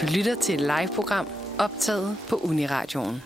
Du lytter til et live-program optaget på Uniradioen.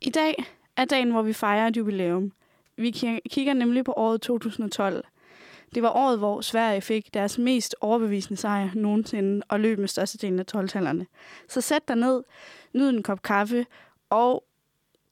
I dag er dagen, hvor vi fejrer et jubilæum. Vi kigger nemlig på året 2012. Det var året, hvor Sverige fik deres mest overbevisende sejr nogensinde og løb med størstedelen af 12-tallerne. Så sæt dig ned, nyd en kop kaffe og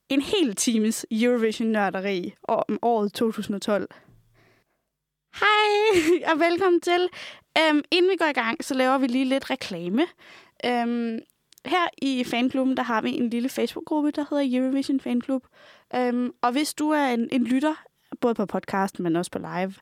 en hel times Eurovision-nørderi om året 2012. Hej og velkommen til. Øhm, inden vi går i gang, så laver vi lige lidt reklame. Øhm, her i fanklubben, der har vi en lille Facebook-gruppe, der hedder Eurovision Fanklub. Øhm, og hvis du er en, en lytter, både på podcast, men også på live,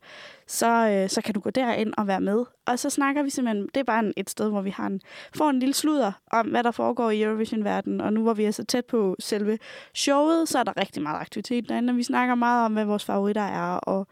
så, øh, så kan du gå derind og være med. Og så snakker vi simpelthen, det er bare en, et sted, hvor vi har en, får en lille sludder om, hvad der foregår i Eurovision-verdenen. Og nu hvor vi er så tæt på selve showet, så er der rigtig meget aktivitet derinde, og vi snakker meget om, hvad vores favoritter er, og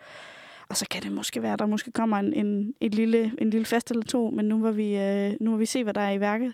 og så kan det måske være, at der måske kommer en, en, en, lille, en lille fest eller to, men nu må vi, øh, nu må vi se, hvad der er i værket.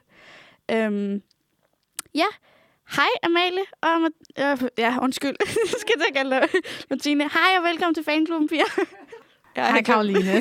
Øhm, ja, hej Amalie. Og, øh, ja, undskyld. Skal jeg kalde Martine. Hej og velkommen til Fanklubben 4. Ja, Hej Karoline.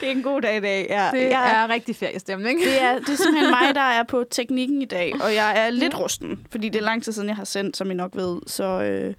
det er en god dag i dag. Ja. Det jeg, er rigtig feriestemning. det, er, det er simpelthen mig, der er på teknikken i dag, og jeg er lidt rusten, fordi det er lang tid siden, jeg har sendt, som I nok ved. Så, øh,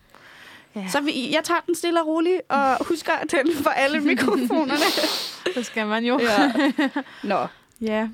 Ja. Så vi, jeg tager den stille og roligt, og husker at tænde for alle mikrofonerne. det skal man jo. Ja. Nå. Ja.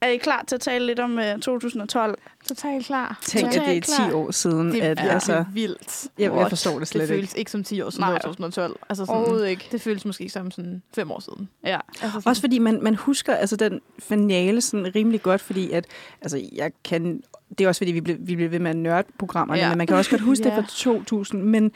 Er I klar til at tale lidt om uh, 2012? Totalt klar. Tænk, Totalt at det er 10 klar. år siden. Det, at, ja, altså, det er vildt. Jeg, jeg forstår det slet ikke. Det føles ikke som 10 år siden, Nej. 2012. Altså sådan, Overhovedet ikke. Det føles måske som sådan 5 år siden. Ja. Altså sådan. Også fordi man, man husker altså den finale sådan rimelig godt, fordi at, altså jeg kan, det er også fordi, vi blev, vi blev ved med at nørde programmerne, ja. men man kan også godt huske ja. det fra 2000, men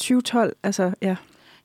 2012, altså ja.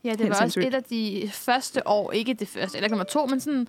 Ja, det var også et af de første år, ikke det første, eller nummer to, men sådan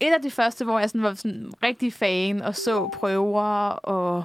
et af de første, hvor jeg sådan var sådan rigtig fan og så prøver og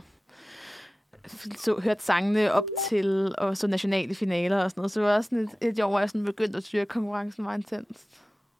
så hørte sangene op til og så nationale finaler og sådan noget. Så det var også sådan et, et år, hvor jeg sådan begyndte at styre konkurrencen meget intenst.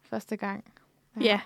Første gang. Ja.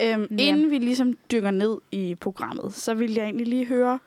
ja. Øhm, ja. Inden vi ligesom dykker ned i programmet, så vil jeg egentlig lige høre,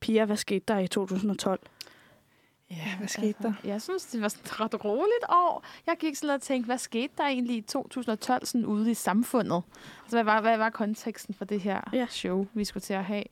Pia, hvad skete der i 2012? Ja, hvad skete altså, der? Jeg synes, det var et ret roligt år. Jeg gik sådan og tænkte, hvad skete der egentlig i 2012 sådan ude i samfundet? Altså, hvad var, hvad var konteksten for det her ja. show, vi skulle til at have?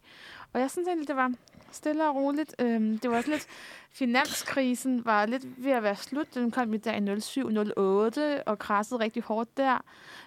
Og jeg synes egentlig, det var stille og roligt. Øhm, det var også lidt... Finanskrisen var lidt ved at være slut. Den kom i dag i 07-08 og krassede rigtig hårdt der.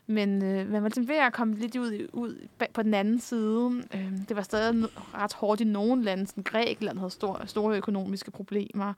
Men øh, man var ligesom ved at komme lidt ud, ud på den anden side. Øhm, det var stadig ret hårdt i nogle lande. Sådan Grækenland havde store, store økonomiske problemer.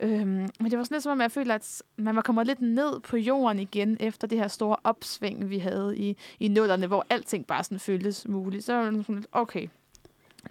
Øhm, men det var sådan lidt som om, jeg føler, at man var kommet lidt ned på jorden igen, efter det her store opsving, vi havde i, i nullerne, hvor alting bare sådan føltes muligt. Så var det sådan lidt, okay,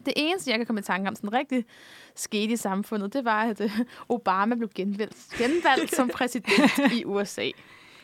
det eneste, jeg kan komme i tanke om, sådan rigtig skete i samfundet, det var, at øh, Obama blev genvalgt, genvalgt som præsident i USA.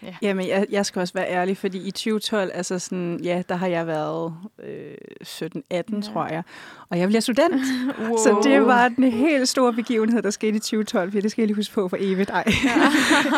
Ja. Jamen, jeg, jeg skal også være ærlig, fordi i 2012, altså sådan, ja, der har jeg været øh, 17-18, ja. tror jeg. Og jeg bliver student. wow. Så det var den helt store begivenhed, der skete i 2012, for det skal jeg lige huske på for evigt. Ej.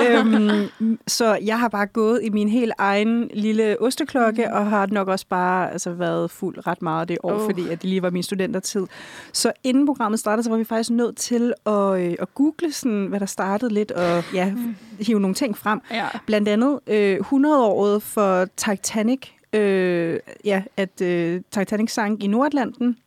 Ja. øhm, så jeg har bare gået i min helt egen lille osteklokke, mm. og har nok også bare altså, været fuld ret meget det år, oh. fordi at det lige var min studentertid. Så inden programmet startede, så var vi faktisk nødt til at, øh, at google, sådan, hvad der startede lidt, og ja, mm. hive nogle ting frem. Ja. Blandt andet øh, 100-året for Titanic, øh, ja, at øh, Titanic sank i Nordatlanten.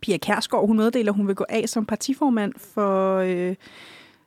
Pia Kærsgaard, hun meddeler, hun vil gå af som partiformand for øh,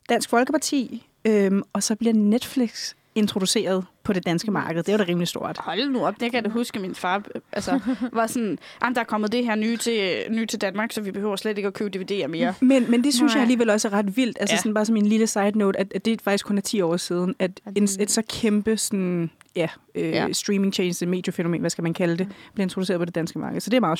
Dansk Folkeparti. Øh, og så bliver Netflix introduceret på det danske marked. Det er jo da rimelig stort. Hold nu op, det kan jeg da huske, min far altså, var sådan, der er kommet det her nye til, nye til Danmark, så vi behøver slet ikke at købe DVD'er mere. Men, men det synes Nej. jeg alligevel også er ret vildt. Altså ja. sådan bare som en lille side note, at, at det faktisk kun er 10 år siden, at en, et så kæmpe sådan, ja, øh, ja. streaming change, mediefænomen, hvad skal man kalde det, blev introduceret på det danske marked. Så det er meget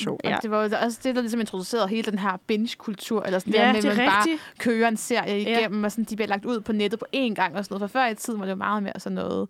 sjovt. Ja. Det var også det, der ligesom introducerede hele den her binge-kultur, eller sådan ja, der, med, at man bare kører en serie igennem, ja. og sådan, de bliver lagt ud på nettet på én gang og sådan noget. For før i tiden var det jo meget mere sådan noget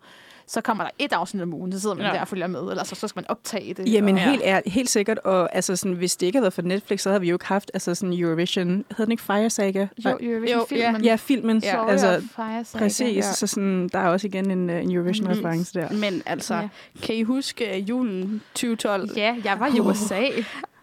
så kommer der et afsnit om ugen, så sidder man ja. der og følger med, eller så, så skal man optage det. Jamen og, helt, er, helt sikkert, og altså, sådan, hvis det ikke havde været for Netflix, så havde vi jo ikke haft altså, sådan Eurovision, hedder den ikke Fire Saga? Jo, Eurovision-filmen. Ja, filmen. Ja. Altså, Fire Saga, præcis, ja. så sådan, der er også igen en, en Eurovision-reference der. Men altså, ja. kan I huske uh, julen 2012? Ja, jeg var i USA.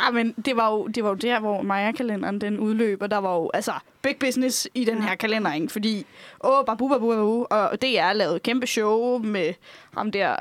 Ah, men det var jo, det var jo der, hvor Maya-kalenderen den udløb, og der var jo altså big business i den her kalender, ikke? fordi åh, babu, babu, babu, og DR lavede kæmpe show med ham der,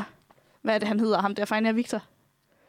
Hvad er det, han hedder? Ham der, Fejner Victor.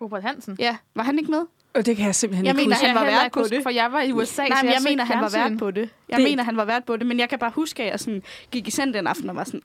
Robert Hansen? Ja, var han ikke med? Og det kan jeg simpelthen jeg ikke mener, huske. han var heller vært på det. For jeg var i USA, Nej, så men jeg, jeg mener, han var vært på det. Jeg Det- mener, han var vært på det, men jeg kan bare huske, at jeg sådan gik i send den aften og var sådan...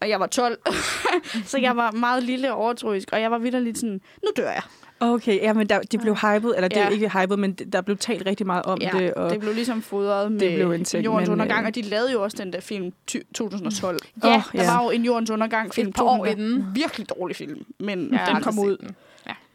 Og jeg var 12, så jeg var meget lille og overtroisk, og jeg var videre lidt sådan, nu dør jeg. Okay, ja, men der, de blev hypet, eller det er Ja. ikke hypet, men der blev talt rigtig meget om Ja, det. Og, det blev ligesom fodret med Det blev en ting, Jordens men, Undergang, øh, og de lavede jo også den der film ty- 2012. Ja, Åh, Der ja. var jo en Jordens Undergang-film Et par år 2000. inden. Virkelig dårlig film, men ja, den kom ud. den.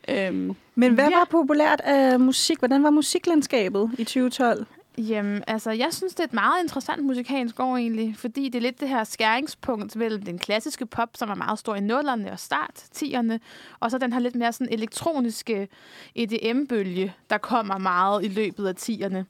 Øhm, Men hvad Ja. var populært af musik? Hvordan var musiklandskabet i 2012? Jamen, altså, jeg synes, det er et meget interessant musikalsk år egentlig, fordi det er lidt det her skæringspunkt mellem den klassiske pop, som er meget stor i nullerne og start, tierne, og så den her lidt mere sådan elektroniske EDM-bølge, der kommer meget i løbet af tierne.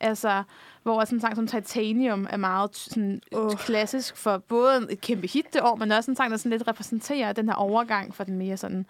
Altså, hvor sådan en sang som Titanium er meget sådan, uh. klassisk for både et kæmpe hit det år, men også en sang, der sådan lidt repræsenterer den her overgang fra den mere sådan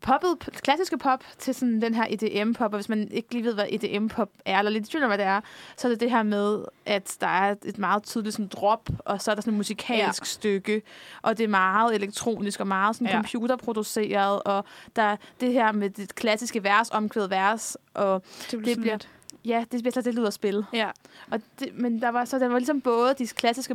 poppet, klassiske pop til sådan den her EDM-pop, og hvis man ikke lige ved, hvad EDM-pop er, eller lidt i tvivl om, hvad det er, så er det det her med, at der er et meget tydeligt sådan drop, og så er der sådan et musikalsk ja. stykke, og det er meget elektronisk og meget sådan Ja. computerproduceret, og der er det her med det klassiske vers, omkvædet vers, og det, blev det bliver, ja, det bliver så det lyder spil. Ja. Og det, men der var så der var ligesom både de klassiske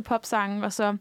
popsange, og så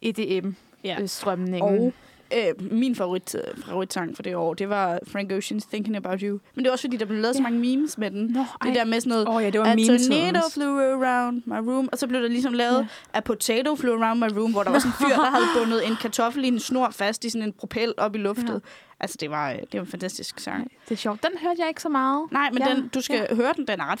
EDM-strømningen. Ja. Og øh, min favorit, favoritsang for det år, det var Frank Ocean's Thinking About You. Men det er også fordi, der blev lavet så Ja. mange memes med den. Nå, Det der med sådan noget, oh, ja, det var A tornado flew around my room. Og så blev der ligesom lavet ja. A potato flew around my room, hvor der var sådan en fyr, der havde bundet en kartoffel i en snor fast i sådan en propel op i luftet. Ja. Altså, det var, øh, det var en fantastisk sang. Det er sjovt. Den hørte jeg ikke så meget. Nej, men Ja, den, du skal ja. høre den, den er ret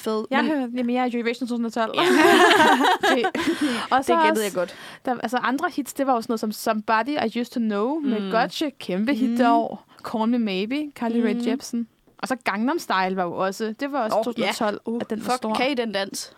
fed. Jeg men hørte, jamen, jeg er Eurovision 2012. Ja. det, og så det gættede jeg godt. Der, altså andre hits, det var jo sådan noget som Somebody I Used to Know mm. med. Gotcha, kæmpe hit Mm. år. Call Me Maybe, Carly mm. Rae. Jepsen. Og så Gangnam Style var jo også, det var også Åh, 2012, Uh, at den var fuck, stor. kan I den dans?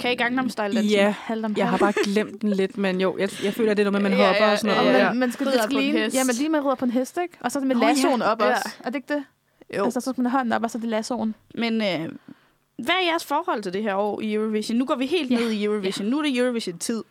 Kan I Gangnam Style dansen? Ja, Halvt om jeg har bare glemt den lidt, men jo, jeg, jeg føler, det er noget med, at man Ja, hopper ja, og sådan Og noget. ja, man, man skal, skal på en lige, hest. ja, men lige med ridder på en hest, ikke? Og så med Nå, lassoen ja. op Ja. også. Er det ikke det? Jo. Altså, så skal man have hånden op, og så er det lassoen. Men øh, hvad er jeres forhold til det her år i Eurovision? Nu går vi helt Ja. ned i Eurovision. Nu er det Eurovision-tid.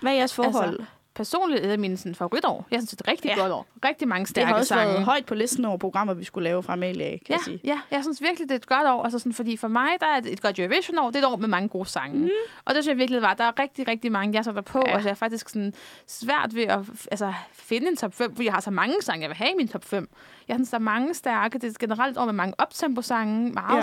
Hvad er jeres forhold? Altså, Personligt er det min sådan, favoritår. Jeg synes, det er et rigtig Ja. godt år. Rigtig mange det stærke har også sange. været højt på listen over programmer, vi skulle lave fra Amalia, kan Ja, jeg sige. ja, jeg synes virkelig, det er et godt år. Altså sådan, fordi for mig, der er det et godt Eurovision-år. Det er et år med mange gode sange. Mm. Og det synes jeg virkelig var. Der er rigtig, rigtig mange, jeg sætter på. Ja. Og jeg er faktisk sådan svært ved at altså, finde en top 5, fordi jeg har så mange sange, jeg vil have i min top 5. Jeg synes, der er mange stærke. Det er generelt et år med mange optempo-sange. Meget ja.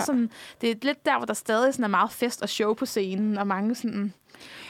sådan, det er lidt der, hvor der stadig sådan er meget fest og show på scenen. Og mange sådan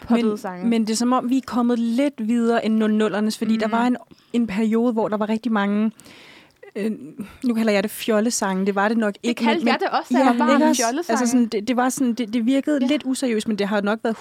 poppede sange. Men, men det er som om, vi er kommet lidt videre end 00'ernes, fordi mm. der var en, en periode, hvor der var rigtig mange... Øh, nu kalder jeg det fjollesange. Det var det nok det ikke. kaldte jeg det også, da jeg var barn. Fjollesange. Altså sådan, det, det, var sådan, det, det virkede Ja. ja. lidt useriøst, men det har nok været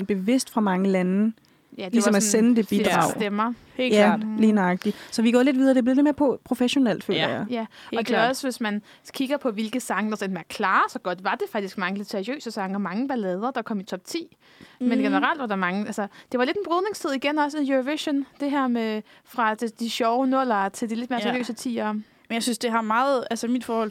100% bevidst fra mange lande. Ja, det ligesom var at sådan sende det bidrag. Stemmer. Helt ja, klart. lige nøjagtigt. Så vi gået lidt videre. Det er blevet lidt mere på professionelt, føler Ja. jeg. Ja, og Helt det er klart. også, hvis man kigger på, hvilke sange, der sådan er klare så godt, var det faktisk mange lidt seriøse sange, og mange ballader, der kom i top 10. Mm. Men generelt var der mange, altså, det var lidt en brydningstid igen også i Eurovision, det her med fra de, de sjove nuller til de lidt mere Ja. seriøse tiger. Men jeg synes, det har meget... Altså, mit forhold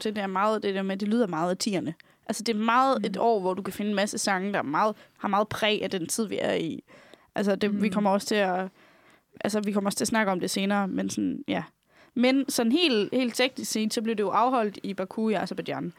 til det er meget det der med, at det lyder meget af tierne. Altså, det er meget mm. et år, hvor du kan finde en masse sange, der er meget, har meget præg af den tid, vi er i. Altså, det, mm. vi Mm. kommer også til at... Altså, vi kommer også til at snakke om det senere, men sådan, ja. Men sådan helt, helt teknisk set, så blev det jo afholdt i Baku i Azerbaijan.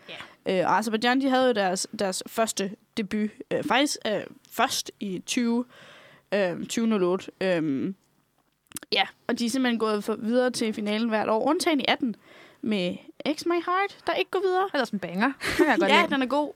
Yeah. Øh, og Azerbaijan, de havde jo deres, deres første debut, øh, faktisk øh, først i 20, øh, 2008. Øh, ja, og de er simpelthen gået for, videre til finalen hvert år, undtagen i 18 med X My Heart, der ikke går videre. Er også en banger. Det kan jeg godt Ja, lide. den er god.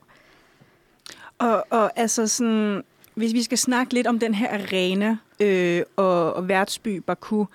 Og, og altså sådan, hvis vi skal snakke lidt om den her arena øh, og, og værtsby Baku,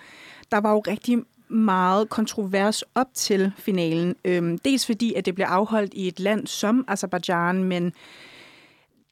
der var jo rigtig meget kontrovers op til finalen. Øhm, dels fordi, at det blev afholdt i et land som Azerbaijan, men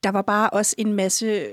der var bare også en masse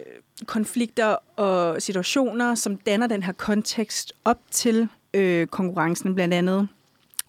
konflikter og situationer, som danner den her kontekst op til øh, konkurrencen, blandt andet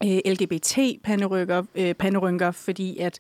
øh, LGBT-panderynker, øh, panderynker, fordi at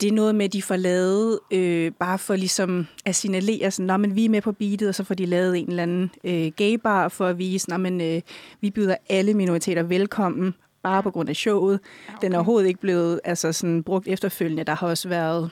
det er noget med, at de får lavet, øh, bare for ligesom at signalere, sådan, men vi er med på beatet, og så får de lavet en eller anden øh, gaybar for at vise, at øh, vi byder alle minoriteter velkommen, bare på grund af showet. Okay. Den er overhovedet ikke blevet altså, sådan, brugt efterfølgende. Der har også været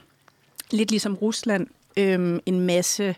lidt ligesom Rusland, øh, en masse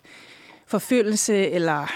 forfølgelse eller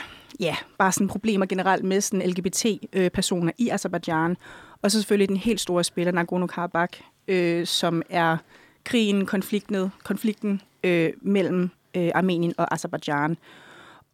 ja, bare sådan problemer generelt med sådan LGBT-personer i Azerbaijan. Og så selvfølgelig den helt store spiller, Nagorno-Karabakh, øh, som er krigen, konflikten, konflikten øh, mellem øh, Armenien og Azerbaijan.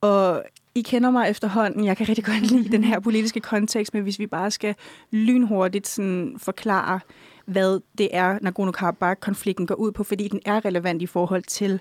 Og I kender mig efterhånden. Jeg kan rigtig godt lide den her politiske kontekst, men hvis vi bare skal lynhurtigt sådan forklare, hvad det er, Nagorno-Karabakh-konflikten går ud på, fordi den er relevant i forhold til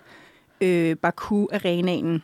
øh, Baku-arenaen,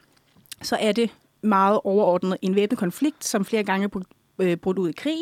så er det meget overordnet en væbnet konflikt, som flere gange er øh, brudt ud i krig.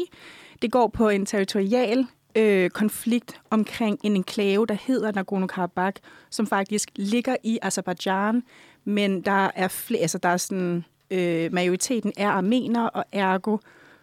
Det går på en territorial øh, konflikt omkring en enklave, der hedder Nagorno-Karabakh, som faktisk ligger i Azerbaijan, men der er flere, altså der er sådan, øh, majoriteten er armener, og ergo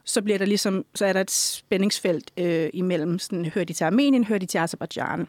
så bliver der ligesom, så er der et spændingsfelt øh, imellem, sådan, hører de til Armenien, hører de til Azerbaijan.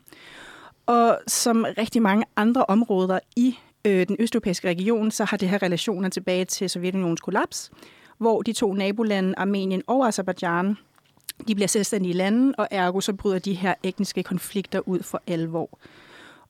Og som rigtig mange andre områder i øh, den østeuropæiske region, så har det her relationer tilbage til Sovjetunionens kollaps, hvor de to nabolande, Armenien og Azerbaijan, de bliver selvstændige lande, og ergo så bryder de her etniske konflikter ud for alvor.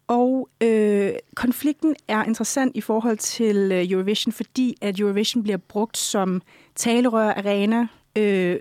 Og øh, konflikten er interessant i forhold til øh, Eurovision, fordi at Eurovision bliver brugt som talerør arena øh,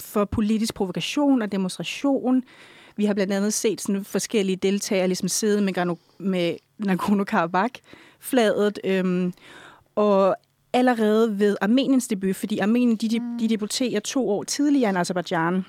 for politisk provokation og demonstration. Vi har blandt andet set sådan forskellige deltagere ligesom sidde med, med Nagorno-Karabakh-flaget. Øh, og allerede ved Armeniens debut, fordi Armenien de, de, de debuterer to år tidligere end Azerbaijan,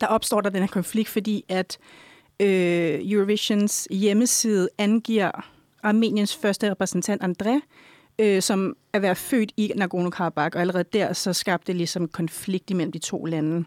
der opstår der den her konflikt, fordi at øh, Eurovisions hjemmeside angiver Armeniens første repræsentant, André, øh, som er været født i Nagorno-Karabakh, og allerede der så skabte det ligesom konflikt imellem de to lande.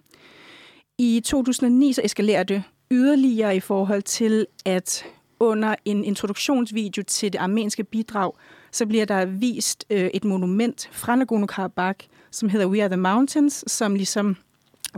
I 2009 så eskalerer det yderligere i forhold til, at under en introduktionsvideo til det armenske bidrag, så bliver der vist øh, et monument fra Nagorno-Karabakh, som hedder We Are the Mountains, som ligesom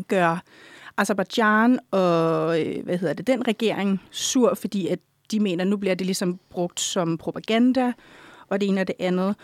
gør Azerbaijan og øh, hvad hedder det, den regering sur, fordi at de mener, at nu bliver det ligesom brugt som propaganda, og det ene og det andet.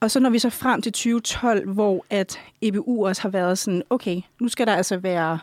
Og så når vi så frem til 2012, hvor at EBU også har været sådan, okay, nu skal der altså være,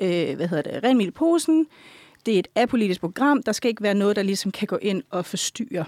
øh, hvad hedder det, ren posen, det er et apolitisk program, der skal ikke være noget, der ligesom kan gå ind og forstyrre.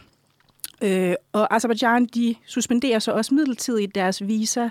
Øh, og Azerbaijan, de suspenderer så også midlertidigt deres visa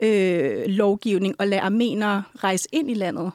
øh, lovgivning og lader armenere rejse ind i landet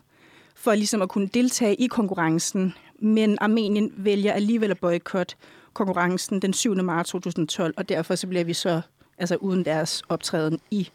for ligesom at kunne deltage i konkurrencen. Men Armenien vælger alligevel at boykotte konkurrencen den 7. marts 2012, og derfor så bliver vi så altså uden deres optræden i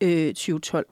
øh, 2012.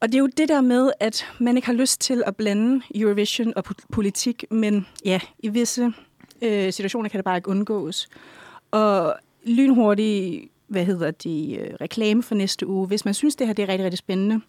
Og det er jo det der med, at man ikke har lyst til at blande Eurovision og politik, men ja, i visse øh, situationer kan det bare ikke undgås. Og lynhurtigt, hvad hedder de, øh, reklame for næste uge. Hvis man synes, det her det er rigtig, rigtig spændende,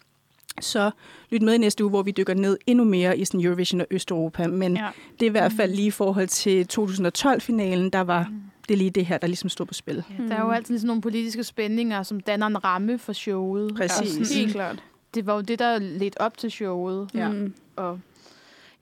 så lyt med i næste uge, hvor vi dykker ned endnu mere i sådan Eurovision og Østeuropa. Men ja. det er i hvert fald lige i forhold til 2012-finalen, der var mm. det lige det her, der ligesom stod på spil. Ja, der er jo altid sådan nogle politiske spændinger, som danner en ramme for showet. Præcis. Ja, helt klart. Det var jo det, der ledte op til showet. Ja. Mm. Og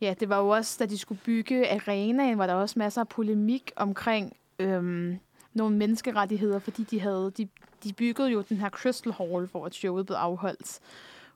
ja, det var jo også, da de skulle bygge arenaen, var der også masser af polemik omkring øhm, nogle menneskerettigheder, fordi de havde de, de byggede jo den her Crystal Hall, hvor showet blev afholdt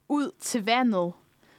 ud til vandet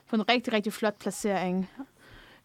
på en rigtig, rigtig flot placering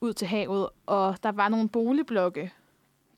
ud til havet, og der var nogle boligblokke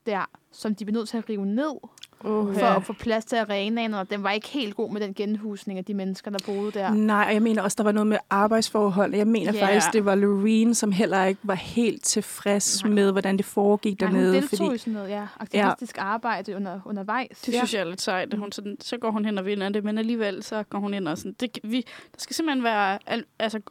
der, som de blev nødt til at rive ned, uh, for at få plads til arenaen, og den var ikke helt god med den genhusning af de mennesker, der boede der. Nej, og jeg mener også, der var noget med arbejdsforhold. Jeg mener yeah. faktisk, det var Loreen, som heller ikke var helt tilfreds Nej. med, hvordan det foregik Nej, dernede. hun deltog fordi... i sådan noget, ja, aktivistisk ja. arbejde under, undervejs. Det synes ja. jeg er lidt sejt. Hun sådan, så går hun hen og vinder det, men alligevel så går hun ind og sådan, det, vi, der skal simpelthen være al, altså,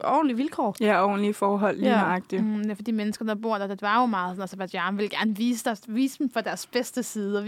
ordentlige vilkår. Ja, ordentlige forhold, lige ja. Mm, ja, for de mennesker, der bor der, det var jo meget sådan, altså, jeg vil gerne vise, der, vise dem fra deres bedste side, og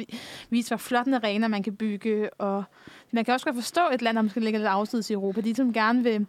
vise, hvor flot en arena man kan bygge, og man kan også godt forstå et land, der måske ligger lidt afsides i Europa, de som gerne vil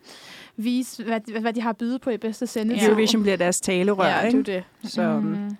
vise, hvad, hvad de har at byde på i bedste sende. Ja. Eurovision bliver deres talerør, ja, ikke? det er det. Så, mm.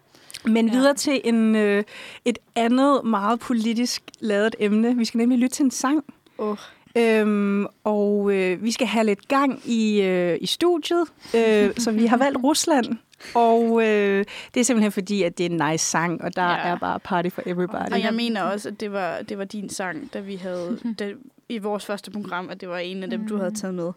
Men videre ja. til en, øh, et andet meget politisk lavet emne. Vi skal nemlig lytte til en sang. Oh. Øhm, og øh, vi skal have lidt gang i, øh, i studiet, øh, så vi har valgt Rusland. Og øh, det er simpelthen fordi, at det er en nice sang, og der ja. er bare party for everybody. Og jeg mener også, at det var, det var din sang, da vi havde det, i vores første program, at det var en af dem, du havde mm. taget med.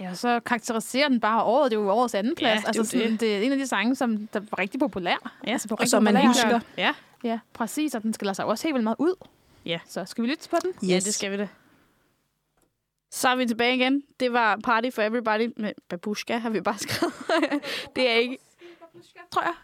Ja, så karakteriserer den bare året. Det er jo årets anden plads. Ja, altså, det, sådan, det. det er en af de sange, som der var rigtig populær. Ja, altså, på og som man husker. Ja. ja, præcis. Og den skal lade sig også helt vildt meget ud. Ja. Så skal vi lytte på den? Yes. Ja, det skal vi det. Så er vi tilbage igen. Det var Party for Everybody med Babushka, har vi bare skrevet. det er ikke... Tror jeg.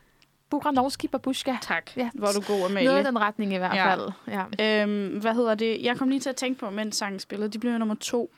Buranovski Babushka. Tak. Ja. Hvor du god, Amalie. Noget i den retning i hvert fald. Ja. Øhm, hvad hedder det? Jeg kom lige til at tænke på, mens sangen spillede. De blev jo nummer to.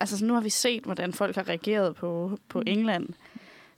Altså, så nu har vi set, hvordan folk har reageret på, på mm. England.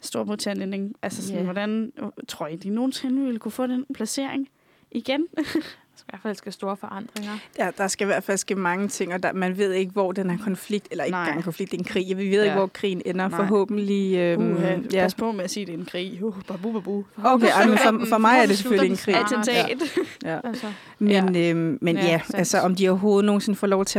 Storbritannien. Altså, sådan, yeah. hvordan tror I, de nogensinde ville kunne få den placering igen? i hvert fald ske store forandringer. Ja, der skal i hvert fald ske mange ting, og der, man ved ikke, hvor den her konflikt, eller ikke engang konflikt, det er en krig. Vi ved ja. ikke, hvor krigen ender. Nej. Forhåbentlig... Øhm, uh, ja. Pas på med at sige, at det er en krig. Uh, babu, babu. Okay, men for, for mig er det selvfølgelig en krig. Attentat. Ja. ja. Altså, men ja, øhm, men ja, ja altså om de overhovedet nogensinde får lov til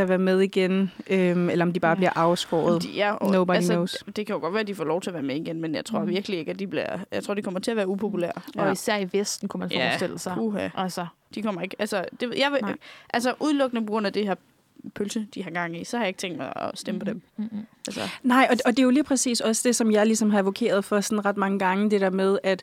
at være med igen, øhm, eller om de bare ja. bliver afskåret. De, ja, og, Nobody altså, knows. Det kan jo godt være, at de får lov til at være med igen, men jeg tror mm. virkelig ikke, at de bliver... Jeg tror, de kommer til at være upopulære. Ja. Og især i Vesten, kunne man forestille sig. Uh, altså. De kommer ikke... Altså, det, jeg vil, altså udelukkende på grund af det her pølse, de har gang i, så har jeg ikke tænkt mig at stemme på dem. Mm-hmm. Altså. Nej, og, og det er jo lige præcis også det, som jeg ligesom har advokeret for sådan ret mange gange, det der med, at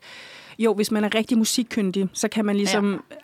jo, hvis man er rigtig musikkyndig, så kan man ligesom ja.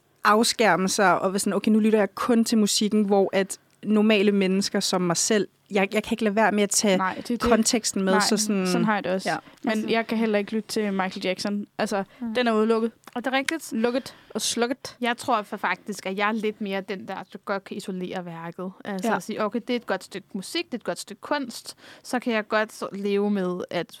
afskærme sig, og sådan, okay, nu lytter jeg kun til musikken, hvor at normale mennesker som mig selv jeg, jeg kan ikke lade være med at tage Nej, det, det. konteksten med. Nej, så sådan, sådan har jeg det også. Ja. Men altså. jeg kan heller ikke lytte til Michael Jackson. Altså, mm. den er udelukket. Og det er rigtigt. Lukket og slukket. Jeg tror for faktisk, at jeg er lidt mere den der, der godt kan isolere værket. Altså ja. at sige, okay, det er et godt stykke musik, det er et godt stykke kunst. Så kan jeg godt leve med, at...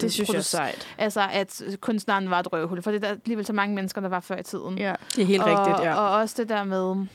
Det synes jeg er sejt. Altså, at kunstneren var et røvhul. For det er alligevel så mange mennesker, der var før i tiden. Ja, det er helt og, rigtigt, ja. Og også det der med...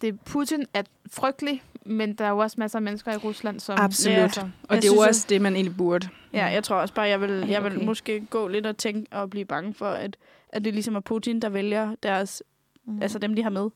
Det Putin er frygtelig, men der er jo også masser af mennesker i Rusland, som... Absolut. Ja, altså, og det er jo også det, man egentlig burde. Ja, jeg tror også bare, jeg vil, jeg vil okay. måske gå lidt og tænke og blive bange for, at, at det ligesom er Putin, der vælger deres, mm. altså dem, de har med.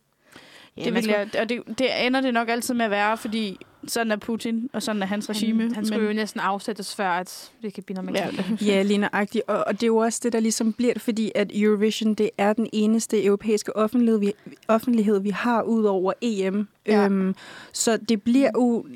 Ja, det, vil jeg, og det, det ender det nok altid med at være, fordi sådan er Putin, og sådan er hans regime. Han, han skulle men... jo næsten afsættes før, at det kan blive normalt. Ja, ja lige nøjagtigt. Og, og det er jo også det, der ligesom bliver fordi at Eurovision, det er den eneste europæiske offentlighed, vi, offentlighed, vi har ud over EM. Ja. Øhm, så det bliver jo,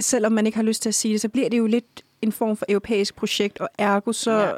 selvom man ikke har lyst til at sige det, så bliver det jo lidt en form for europæisk projekt, og ergo så... Ja.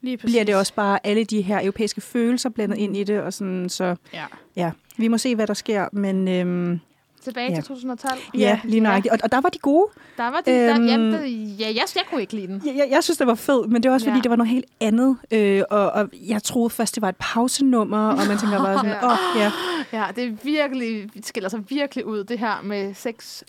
Lige bliver det også bare alle de her europæiske følelser blandet ind i det, og sådan, så ja. ja. Vi må se, hvad der sker, men... Øhm, Tilbage ja. til 2012? Ja, lige nøjagtigt. Ja. Og, og der var de gode. Der var de, øhm, der, jamen, ja, jeg, jeg kunne ikke lide den. Jeg, jeg, jeg synes, det var fedt, men det var også, fordi ja. det var noget helt andet. Øh, og, og jeg troede først, det var et pausenummer, og man tænker bare sådan, åh, oh, ja. Ja, det er virkelig, det skiller sig virkelig ud, det her med seks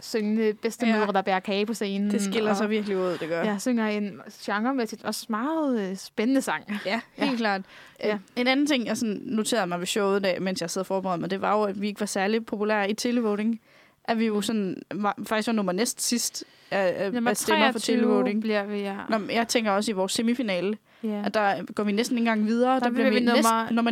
syngende bedstemødre, ja. der bærer kage på scenen. Det skiller og, sig virkelig ud, det gør. Ja, synger en genremæssigt også meget øh, spændende sang. Ja, helt ja. klart. Ja. En anden ting, jeg sådan noterede mig ved showet, da, mens jeg sad forberedt mig, det var jo, at vi ikke var særlig populære i televoting at vi jo sådan, var, faktisk var nummer næst sidst af, af stemmer for televoting. bliver vi, ja. Nå, jeg tænker også i vores semifinale, yeah. at der går vi næsten ikke engang videre. Der, der bliver vi, vi nummer, næst, nummer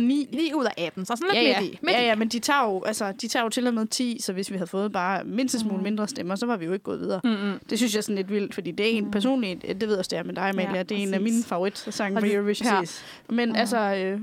9. 9 ud af 18, så sådan lidt ja, ja. i. Midt ja, ja, men de tager, jo, altså, de tager jo til og med 10, så hvis vi havde fået bare mindst smule mm. mindre stemmer, så var vi jo ikke gået videre. Mm-hmm. Det synes jeg er sådan lidt vildt, fordi det er en mm. personligt, det ved jeg det er med dig, Amalia, ja, det er præcis. en af mine favoritsange på Eurovision. Men mm. altså, øh,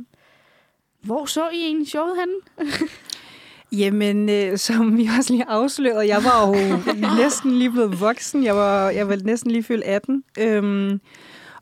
hvor så I egentlig showet henne? Jamen, øh, som vi også lige afslørede, jeg var jo næsten lige blevet voksen. Jeg var, jeg var næsten lige fyldt 18. Øhm,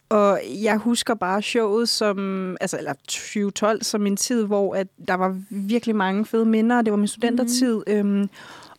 og jeg husker bare showet som, altså, eller 2012 som en tid, hvor at der var virkelig mange fede minder. Det var min studentertid. Mm. Øhm,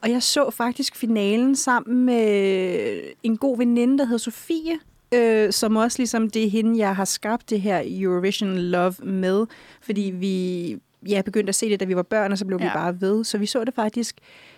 og jeg så faktisk finalen sammen med en god veninde, der hed Sofie, øh, som også ligesom det er hende, jeg har skabt det her Eurovision Love med. Fordi vi ja, begyndte at se det, da vi var børn, og så blev ja. vi bare ved. Så vi så det faktisk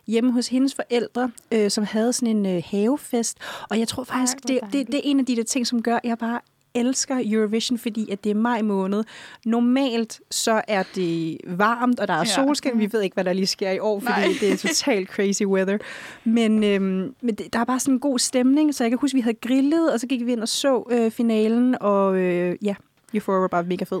hjemme hos hendes forældre, øh, som havde sådan en øh, havefest. Og jeg tror faktisk, Ej, det, det, det er en af de der ting, som gør, at jeg bare elsker Eurovision, fordi at det er maj måned. Normalt så er det varmt, og der er ja. solskin. Vi ved ikke, hvad der lige sker i år, fordi Nej. det er totalt crazy weather. Men, øhm, men det, der er bare sådan en god stemning, så jeg kan huske, at vi havde grillet, og så gik vi ind og så øh, finalen, og øh, ja, Euphoria var bare mega fed.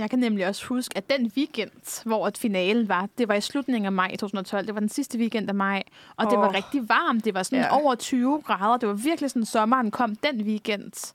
Jeg kan nemlig også huske, at den weekend, hvor et finalen var, det var i slutningen af maj 2012. Det var den sidste weekend af maj, og oh. det var rigtig varmt. Det var sådan ja. over 20 grader. Det var virkelig sådan, sommeren kom den weekend.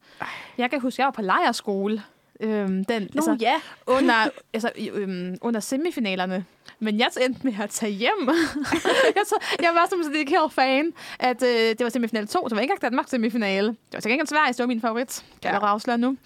Jeg kan huske, jeg var på lejerskole. Øhm, den, Nå, altså, ja. under, altså, øhm, under semifinalerne. Men jeg endte med at tage hjem. jeg, så, jeg var som sådan en fan, at øh, det var semifinal 2, så var ikke engang Danmarks semifinale. Det var ikke engang Sverige, det var min favorit. Kan ja. jeg afsløre nu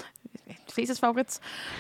flestes favorit.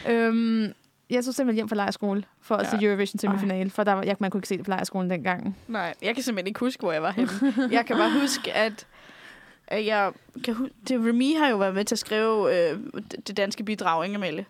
Øhm, jeg tog simpelthen hjem fra lejerskole for at ja. se Eurovision semifinale, for der var, jeg, man kunne ikke se det på lejerskolen dengang. Nej, jeg kan simpelthen ikke huske, hvor jeg var henne. jeg kan bare huske, at jeg kan hu- det, Remy har jo været med til at skrive øh, det danske bidrag, ikke Amalie?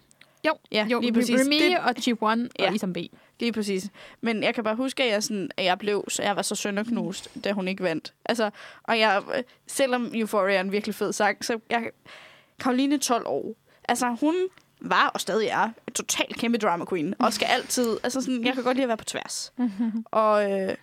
Jo, Ja, jo lige præcis. Remy Det- og G1 Ja. og Isam B. Lige præcis. Men jeg kan bare huske, at jeg, sådan, at jeg blev, så jeg var så sønderknust, da hun ikke vandt. Altså, og jeg, selvom Euphoria er en virkelig fed sang, så jeg, Karoline 12 år, altså hun var og stadig er et totalt kæmpe drama queen, og skal altid, altså sådan, jeg kan godt lide at være på tværs. og øh,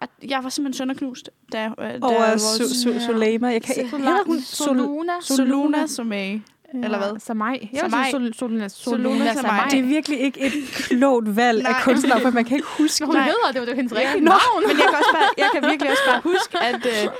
at jeg var simpelthen sønderknust, da, øh, da Over vores Su- Su- Sulema. Jeg kan ikke... Hedder hun Soluna. Soluna Somay, eller hvad? Samai. Jeg Samai. sige Soluna. Soluna Soluna Samai. Det er virkelig ikke et klogt valg af Nej. kunstnere, for man kan ikke huske Hun Nej. hedder, det var var hendes rigtige navn. men jeg kan, også bare, jeg kan virkelig også bare huske, at, øh,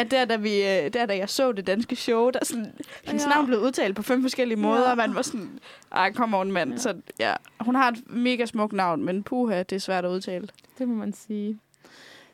at der, da, vi, øh, der, da jeg så det danske show, der sådan, hendes Ja. navn blev udtalt på fem forskellige måder, Ja. og man var sådan, ej, kom on, mand. Ja. Så ja, hun har et mega smukt navn, men puha, det er svært at udtale. Det må man sige.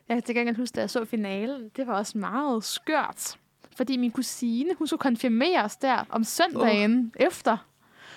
Jeg kan til gengæld huske, da jeg så finalen, det var også meget skørt. Fordi min kusine, hun skulle konfirmeres der om søndagen oh. efter.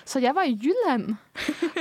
Så jeg var i Jylland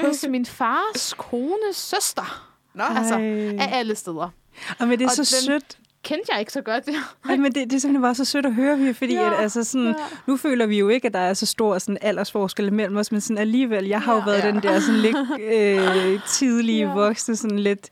hos min fars kones søster. Nå, Altså. Af alle steder. Og men det er Og så den- sødt. Kendte jeg ikke så godt. Ej, men det, det er simpelthen bare så sødt at høre, vi, fordi Ja, at, altså sådan, ja. nu føler vi jo ikke, at der er så stor sådan, aldersforskel mellem os, men sådan alligevel, jeg har jo Ja. været Ja. den der sådan lidt øh, tidlige Ja. voksne, sådan lidt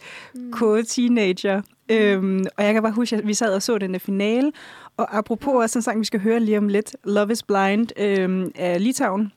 kode teenager. Øhm, og jeg kan bare huske, at vi sad og så den der finale, og apropos også sådan en sang, vi skal høre lige om lidt, Love is Blind øhm, af Litauen.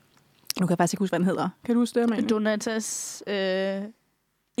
Nu kan jeg faktisk ikke huske, hvad den hedder. Kan du huske det, Amalie? Donatas... Øh,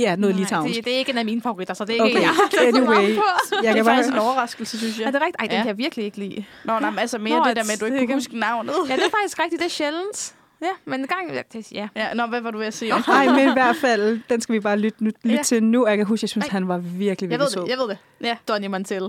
Ja, noget Nej, Litauen. det, det er ikke en af mine favoritter, så det er Okay, ikke jeg. anyway. det Jeg er kan faktisk en bare... overraskelse, synes jeg. Er det rigtigt? Ej, den Ja. kan jeg virkelig ikke lide. Nå, nej, men altså mere Nå, det der med, at du ikke kunne huske navnet. Ja, det er faktisk rigtigt. Det er sjældent. Ja, men en gang... ja, det- Ja. Ja, nå, hvad var du ved at sige? Nej, men i hvert fald, den skal vi bare lytte, lytte, Ja. til nu. Jeg kan huske, jeg synes, Ej. han var virkelig, Jeg virkelig ved sød. det, jeg ved det. Ja. Donny Mantel.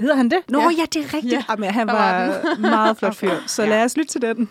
Hedder han det? Nå, Ja. ja, det er rigtigt. Ja. Ja. Jamen, han var var meget flot fyr. Så lad os lytte til den.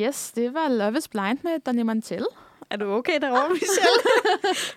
Yes, det var Love is Blind med Donny Mantel. Er du okay derovre, Michelle?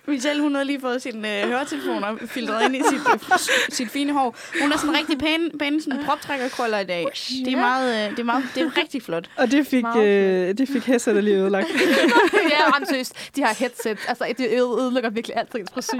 Michelle, hun har lige fået sine øh, høretelefoner filtreret ind i sit, øh, sit fine hår. Hun er sådan rigtig pæne, pæne sådan proptrækkerkrøller i dag. Det er meget, øh, det er meget, det er rigtig flot. Og det fik, øh, det fik Hesse der lige ødelagt. ja, seriøst, de har headset. Altså, det ødelægger virkelig alt ens frisyr.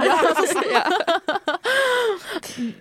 ja.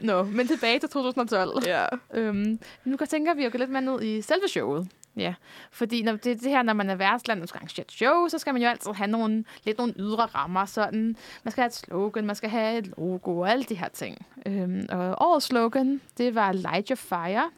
Nå, men tilbage til 2012. ja. Øhm, nu kan tænke, at vi jo gå lidt mere ned i selve showet. Ja, fordi når det, det her, når man er værtsland og skal arrangere et show, så skal man jo altid have nogle, lidt nogle ydre rammer. Sådan. Man skal have et slogan, man skal have et logo og alle de her ting. Øhm, og årets slogan, det var Light Your Fire.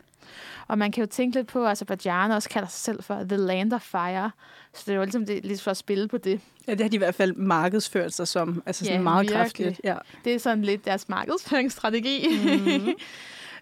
Og man kan jo tænke lidt på, at Azerbaijan også kalder sig selv for The Land of Fire. Så det er jo ligesom det, lidt for at spille på det. Ja, det har de i hvert fald markedsført sig som. Altså sådan Ja, meget virkelig. kraftigt. Ja. Det er sådan lidt deres markedsføringsstrategi. Mm-hmm.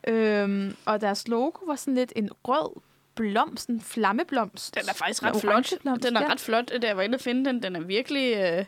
øhm, og deres logo var sådan lidt en rød blomst, en flammeblomst. Den er faktisk ret flot. Den er ja. ret flot, da jeg var inde og finde den. Den er virkelig... Øh,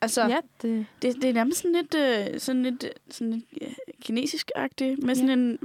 altså, Ja, det, det, det er nærmest sådan lidt, øh, sådan lidt, øh, sådan lidt ja, kinesisk-agtigt, med sådan en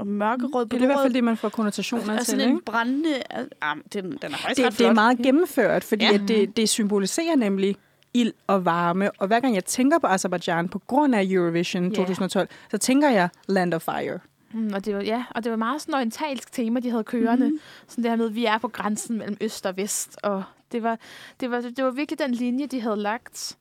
øh, mørkerød Det er i hvert fald det, man får konnotationer Altså til. sådan Ikke? en brændende... Øh, ah, den, den er faktisk ret Det, det flot. er meget gennemført, fordi Ja. ja. at det, det symboliserer nemlig ild og varme. Og hver gang jeg tænker på Azerbaijan på grund af Eurovision Ja. 2012, så tænker jeg Land of Fire. Mm, og det var, ja, og det var meget sådan orientalsk tema, de havde kørende. Mm-hmm. Sådan det her med, at vi er på grænsen mellem øst og vest. Og det var, det var, det var virkelig den linje, de havde lagt.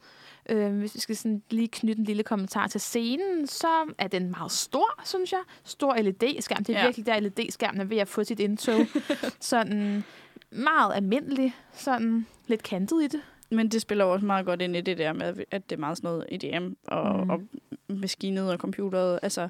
Øh, hvis vi skal sådan lige knytte en lille kommentar til scenen, så er den meget stor, synes jeg. Stor LED-skærm. Det er Ja. virkelig der LED-skærmen er ved at få sit indtog. sådan meget almindelig. Sådan lidt kantet i det. Men det spiller også meget godt ind i det der med, at det er meget sådan noget EDM og, Mm. mm. og maskinet og computeret. Altså,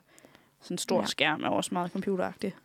sådan en stor Ja. skærm er også meget computeragtig.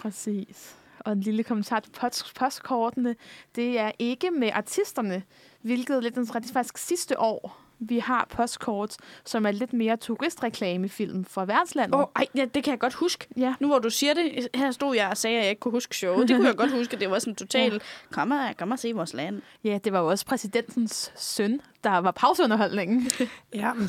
Præcis. Og en lille kommentar til post- postkortene. Det er ikke med artisterne, hvilket lidt faktisk sidste år, vi har postkort, som er lidt mere turistreklamefilm fra værtslandet. Åh, oh, ej, ja, det kan jeg godt huske. Ja. Nu hvor du siger det, her stod jeg og sagde, at jeg ikke kunne huske showet. Det kunne jeg godt huske, det var sådan totalt, ja. kom, og, kom og se vores land. ja, det var jo også præsidentens søn, der var pauseunderholdningen. Ja, men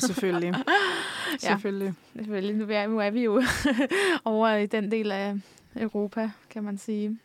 selvfølgelig. Ja. selvfølgelig. Selvfølgelig, nu er, nu er vi jo over i den del af Europa, kan man sige.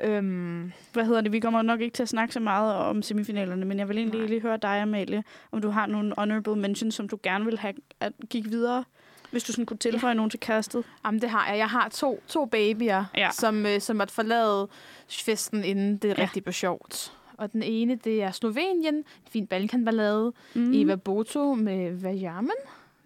Øhm, Hvad hedder det? Vi kommer nok ikke til at snakke så meget om semifinalerne, men jeg vil egentlig Nej. lige høre dig, Amalie, om du har nogle honorable mentions, som du gerne vil have at gik videre, hvis du sådan kunne tilføje ja. nogen til kastet. Jamen, det har jeg. Jeg har to, to babyer, Ja. som, øh, som måtte forlade festen, inden det Ja. rigtig blev sjovt. Og den ene, det er Slovenien, en fin Balkan-ballade. Mm. Mm. Eva Boto med Vajamen.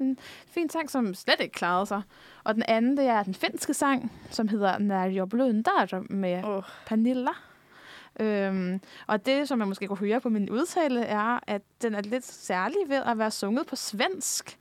En fin sang, som slet ikke klarede sig. Og den anden, det er den finske sang, som hedder När jag blundar med oh. Pernilla. Øhm, og det, som jeg måske kunne høre på min udtale, er, at den er lidt særlig ved at være sunget på svensk.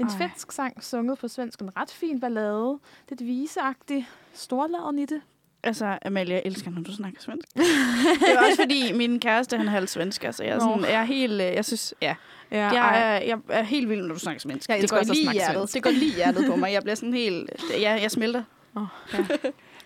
En Ej. svensk sang, sunget på svensk. En ret fin ballade. Lidt viseagtig. Storladen i det. Altså, Amalie, jeg elsker, når du snakker svensk. det er også fordi, min kæreste, han er halvt svensk, altså jeg er, sådan, jeg er helt, øh, jeg synes, ja. ja jeg, er, jeg er helt vild, når du snakker svensk. Ja, det, går lige hjertet. det går lige hjertet på mig. Jeg bliver sådan helt, ja, jeg smelter. Oh, ja.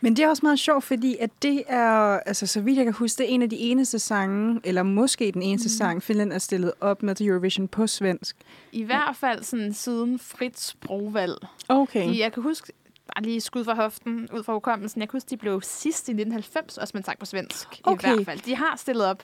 Men det er også meget sjovt, fordi at det er, altså så vidt jeg kan huske, det er en af de eneste sange, eller måske den eneste mm. sang, Finland er stillet op med til Eurovision på svensk. I hvert fald sådan siden frit sprogvalg. Okay. Jeg kan huske, bare lige skud fra hoften, ud fra hukommelsen. Jeg kan huske, de blev sidst i 1990, også en sang på svensk. Okay. I hvert fald. De har stillet op.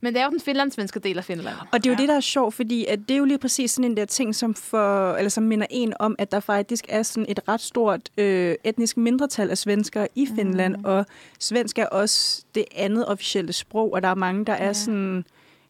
Men det er jo den finlandssvenske del af Finland. Og det er jo ja. det, der er sjovt, fordi at det er jo lige præcis sådan en der ting, som, for, eller som minder en om, at der faktisk er sådan et ret stort øh, etnisk mindretal af svenskere i Finland, mm. og svensk er også det andet officielle sprog, og der er mange, der ja. er sådan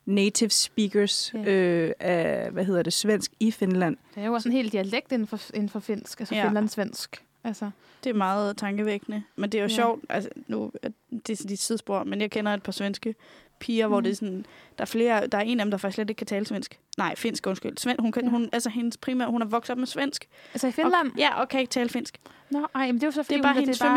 native speakers ja. øh, af, hvad hedder det, svensk i Finland. Det er jo også en hel dialekt inden for, inden for finsk, altså ja. finlandssvensk. Altså. Det er meget tankevækkende. Men det er jo ja. sjovt, altså nu, det er sådan et sidespor, men jeg kender et par svenske piger, mm. hvor det er sådan, der er flere, der er en af dem, der faktisk slet ikke kan tale svensk. Nej, finsk, undskyld. Sven, hun, kan, ja. hun, altså hendes primære, hun er vokset op med svensk. Altså i Finland? Og, ja, og kan ikke tale finsk. Nå, ej, men det er jo så fordi, det er bare hun, hendes det er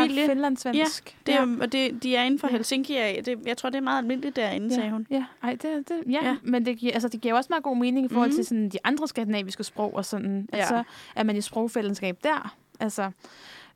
familie. finlandssvensk. Ja, det er, ja. og det, de er inden for ja. Helsinki af. Det, jeg tror, det er meget almindeligt derinde, ja. sagde hun. Ja, ej, det, det, ja. ja. men det giver, altså, det giver også meget god mening i forhold mm. til sådan, de andre skandinaviske sprog og sådan. Ja. Altså, er man i sprogfællesskab der. Altså,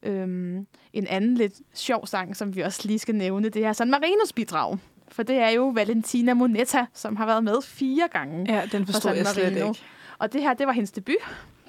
øhm, en anden lidt sjov sang, som vi også lige skal nævne, det er San Marinos bidrag. For det er jo Valentina Monetta, som har været med fire gange. Ja, den forstår jeg slet ikke. Og det her, det var hendes debut.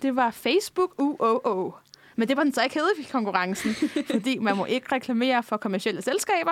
Det var Facebook UOO. Men det var den så ikke i konkurrencen, fordi man må ikke reklamere for kommersielle selskaber.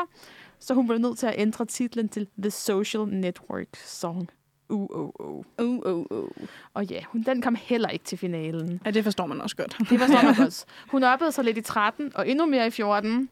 Så hun blev nødt til at ændre titlen til The Social Network Song. UOO. UOO. Og ja, hun, den kom heller ikke til finalen. Ja, det forstår man også godt. Det forstår man godt. Hun oppede sig lidt i 13, og endnu mere i 14,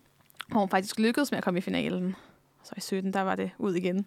hvor hun faktisk lykkedes med at komme i finalen. Så i 17, der var det ud igen.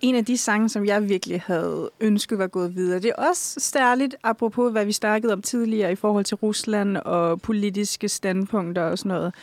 En af de sange, som jeg virkelig havde ønsket var gået videre, det er også særligt apropos, hvad vi snakkede om tidligere i forhold til Rusland og politiske standpunkter og sådan noget.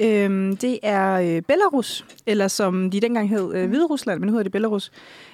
Øhm, det er øh, Belarus, eller som de dengang hed øh, Hvide Rusland, men nu hedder det Belarus.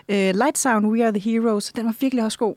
Øh, Light Sound, We Are The Heroes, den var virkelig også god.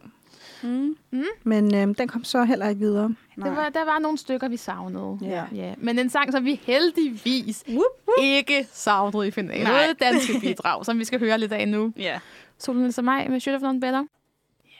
Mm. Mm. Men øh, den kom så heller ikke videre. Det var, der var nogle stykker, vi savnede. Ja. ja. Men en sang, som vi heldigvis whoop, whoop. ikke savnede i finalen. Nej. Det danske bidrag, som vi skal høre lidt af nu. Ja. Solen er mig med Should Have Known Better.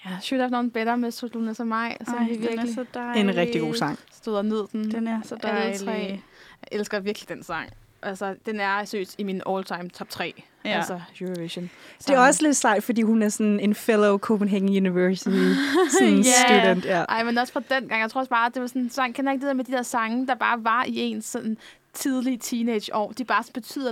Ja, Should Have Known Better med Solen er mig. Som Ej, vi virkelig den er så dejlig. En rigtig god sang. Stod og nød den. Den er så dejlig. Jeg elsker virkelig den sang. Altså, den er seriøst i min all-time top 3. Ja. Altså Eurovision. Det er også lidt sejt, fordi hun er sådan en fellow Copenhagen University sådan yeah. student. Ja. Ej, men også fra den gang. Jeg tror også bare, at det var sådan en sang. Kan ikke det der med de der sange, der bare var i en sådan tidlige teenageår, de bare betyder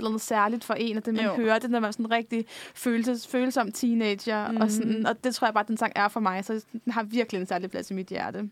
noget særligt for en, og det man jo. hører, det når man er sådan rigtig følelses, følsom teenager, mm. og, sådan, mhm. og det tror jeg bare, at den sang er for mig, så den har virkelig en særlig plads i mit hjerte.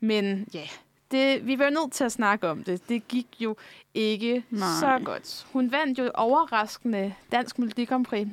Men ja, det, vi var nødt til at snakke om det. Det gik jo ikke Nej. så godt. Hun vandt jo overraskende Dansk Melodi Grand Prix.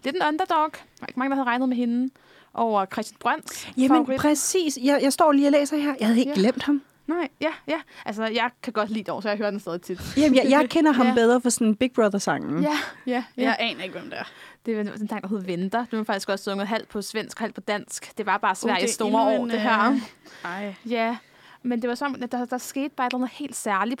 Lidt en underdog. Der var ikke mange, der havde regnet med hende over Christian Brønds Jamen favorit. præcis. Jeg, jeg står lige og læser her. Jeg havde ikke ja. glemt ham. Nej, ja, ja. Altså, jeg kan godt lide det så jeg hører den stadig tit. Jamen, jeg, jeg kender ham ja. bedre for sådan Big Brother-sangen. Ja, ja, ja. Jeg aner ikke, hvem det er. Det er en sang, der hedder Venter. Du har faktisk også sunget halvt på svensk, halvt på dansk. Det var bare Sveriges uh, store år, det her. Øh, ej. Ja, men det var som, at der, der skete bare noget helt særligt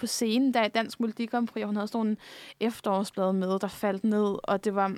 på scenen, i Dansk Melodi Grand Prix, hun havde sådan en efterårsblad med, der faldt ned, og det var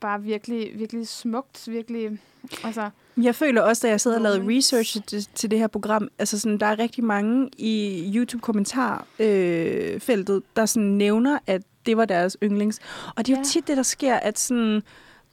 bare virkelig, virkelig smukt, virkelig, altså... Jeg føler også, da jeg sidder og lavede research til, til det her program, altså sådan, der er rigtig mange i YouTube-kommentarfeltet, øh, der sådan nævner, at det var deres yndlings. Og det er jo ja. tit det, der sker, at sådan,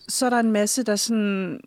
så er der en masse, der sådan,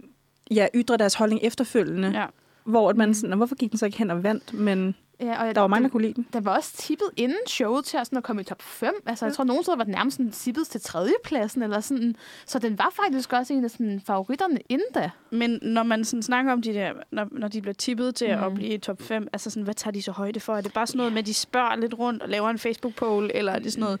ja, ytrer deres holdning efterfølgende. Ja. Hvor at man mm. sådan, hvorfor gik den så ikke hen og vandt? Men Ja, og der var mange, der kunne lide den. Den var også tippet inden showet til at, sådan at komme i top 5. Altså, ja. jeg tror, nogen steder var den nærmest sådan, tippet til tredjepladsen. Eller sådan. Så den var faktisk også en af sådan, favoritterne inden da. Men når man sådan snakker om de der, når, når de bliver tippet til mm. at blive i top 5, altså sådan, hvad tager de så højde for? Er det bare sådan noget ja. med, at de spørger lidt rundt og laver en Facebook-poll, eller er det sådan noget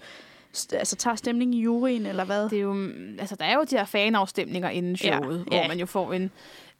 altså, tager stemning i juryen, eller hvad? Det er jo, altså, der er jo de her fanafstemninger inden showet, ja. hvor ja. man jo får en...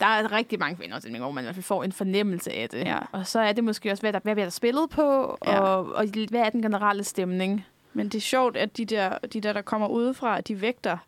Der er rigtig mange fanafstemninger, hvor man i hvert fald får en fornemmelse af det. Ja. Og så er det måske også, hvad der, hvad bliver der spillet på, ja. og, og hvad er den generelle stemning. Men det er sjovt, at de der, de der, der kommer udefra, de vægter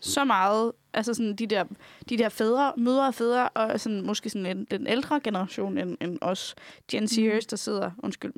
så meget, altså sådan de der, de der fædre, mødre og fædre, og sådan, måske sådan en, den ældre generation end, end os Gen Z'ers, mm. der sidder, undskyld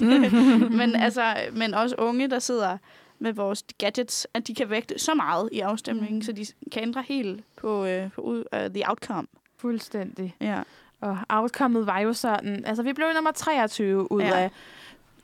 men, men, altså, men også unge, der sidder med vores gadgets, at de kan vægte så meget i afstemningen, mm. så de kan ændre helt på, uh, på uh, the outcome. Fuldstændig. Ja. Og outcomeet var jo sådan, altså vi blev nummer 23 ud ja. af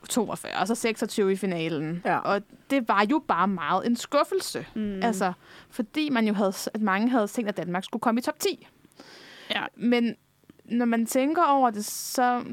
42, og så 26 i finalen. Ja. Og det var jo bare meget en skuffelse. Mm. Altså, fordi man jo havde, at mange havde tænkt, at Danmark skulle komme i top 10. Ja. Men når man tænker over det, så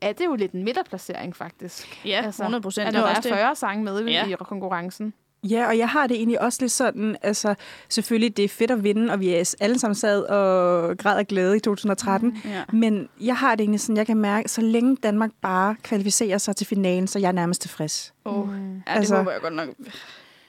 er det jo lidt en midterplacering, faktisk. Ja, altså, 100 procent. At der er 40 sange med ja. i konkurrencen. Ja, og jeg har det egentlig også lidt sådan, altså selvfølgelig det er fedt at vinde, og vi er alle sammen sad og græd af glæde i 2013, mm, yeah. men jeg har det egentlig sådan, jeg kan mærke, så længe Danmark bare kvalificerer sig til finalen, så jeg er nærmest tilfreds. Oh. Mm. Ja, det altså, håber jeg godt nok.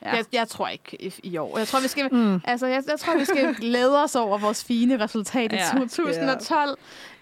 Ja. Jeg, jeg tror ikke i, i år. Jeg tror, vi skal, mm. altså, jeg, jeg tror, vi skal glæde os over vores fine resultat ja. i 2012.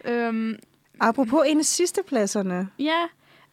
Ja. Øhm, Apropos en af sidste pladserne. Ja,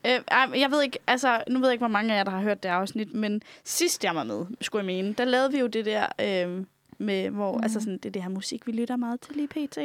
Øh, jeg ved ikke, altså, nu ved jeg ikke, hvor mange af jer, der har hørt det afsnit, men sidst jeg var med, skulle jeg mene, der lavede vi jo det der øh, med, hvor, mm. altså sådan, det, det her musik, vi lytter meget til i PT.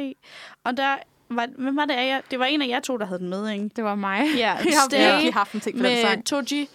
Og der var, hvem var det af jer? Det var en af jer to, der havde den med, ikke? Det var mig. Ja, jeg har virkelig haft en ting med den sang. Toji.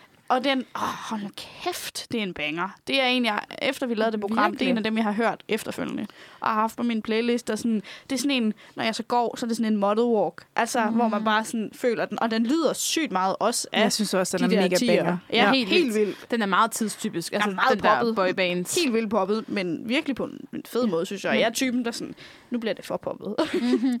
Og den, åh, hold nu kæft, det er en banger. Det er en, jeg, efter vi lavede det program, Virkelig? det er en af dem, jeg har hørt efterfølgende. Og har haft på min playlist. Og sådan, det er sådan en, når jeg så går, så er det sådan en model walk. Altså, mm. hvor man bare sådan føler den. Og den lyder sygt meget også af Jeg synes også, den de er mega tiger. banger. Ja, ja, helt, helt vildt. Den er meget tidstypisk. Altså, meget den poppet. der boybands. Helt vildt poppet, men virkelig på en fed ja. måde, synes jeg. Jeg er typen, der sådan, nu bliver det for poppet. mm-hmm.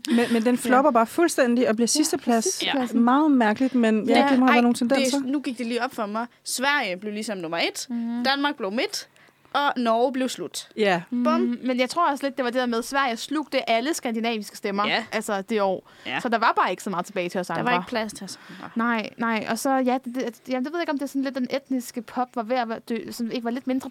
men, men den flopper ja. bare fuldstændig og bliver sidste plads. Ja. Meget mærkeligt, men ja, det må have været nogle tendenser. Det, nu gik det lige op for mig. Sverige blev ligesom nummer et. Mm. Danmark blev midt og Norge blev slut. Ja. Yeah. Mm, men jeg tror også lidt, det var det der med, at Sverige slugte alle skandinaviske stemmer yeah. altså det år. Yeah. Så der var bare ikke så meget tilbage til os andre. Der var ikke plads til os andre. Nej, nej. Og så, ja, det, det, jeg ved ikke, om det er sådan lidt den etniske pop, var ved at dø, som ikke var lidt mindre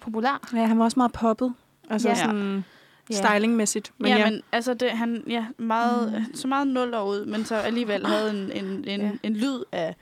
populær. Ja, han var også meget poppet. Altså yeah. sådan... Yeah. stylingmæssigt. Men ja, ja, men altså det, han ja, meget, mm. så meget nul ud, men så alligevel havde en, en, en, yeah. en lyd af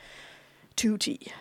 2010.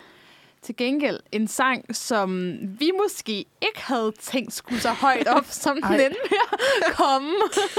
Til gengæld en sang, som vi måske ikke havde tænkt skulle så højt op, som den endte med at komme.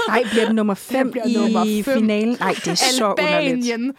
Nej, bliver den nummer 5 i nummer fem. finalen? Nej, det er så underligt.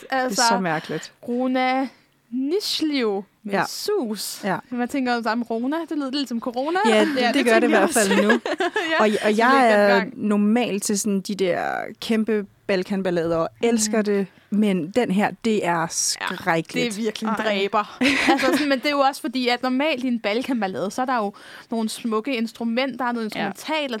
Altså, det er så mærkeligt. Runa Nishliv med ja. sus. Ja. Man tænker om samme Rona. Det lyder lidt som corona. Ja, det, ja, det, det gør det i hvert fald nu. ja, og, og jeg er normalt til sådan de der kæmpe Balkanballader og mm. elsker det, men den her, det er skrækkeligt. Ja, det er virkelig en dræber. altså, sådan, men det er jo også fordi, at normalt i en Balkanballade, så er der jo nogle smukke instrumenter, noget instrumental, og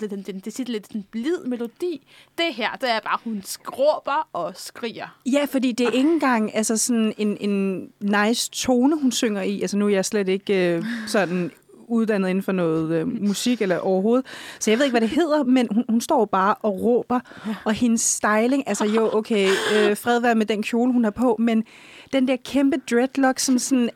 det, det, det, det er lidt en blid melodi. Det her, det er bare, hun skråber og skriger. Ja, fordi det er ikke engang altså sådan en, en nice tone, hun synger i. Altså nu er jeg slet ikke øh, sådan uddannet inden for noget øh, musik eller overhovedet. Så jeg ved ikke, hvad det hedder, men hun, hun står bare og råber. Og hendes styling, altså jo, okay, øh, fred være med den kjole, hun har på, men den der kæmpe dreadlock, som sådan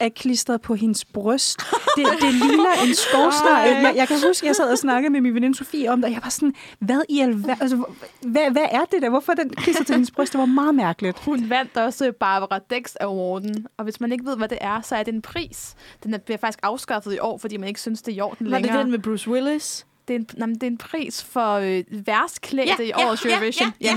er klistret på hendes bryst. Det, det ligner en skovsnegl. Jeg, jeg kan huske, at jeg sad og snakkede med min veninde Sofie om det, og jeg var sådan, hvad i alver... Altså, hvad, hvad er det der? Hvorfor den klistret til hendes bryst? Det var meget mærkeligt. Hun vandt også Barbara Dex Awarden, og hvis man ikke ved, hvad det er, så er det en pris. Den bliver faktisk afskaffet i år, fordi man ikke synes, det er i orden længere. Var det den med Bruce Willis? Det er en, nej, det er en pris for øh, værst klædte ja, i årets ja, Eurovision. Ja, ja,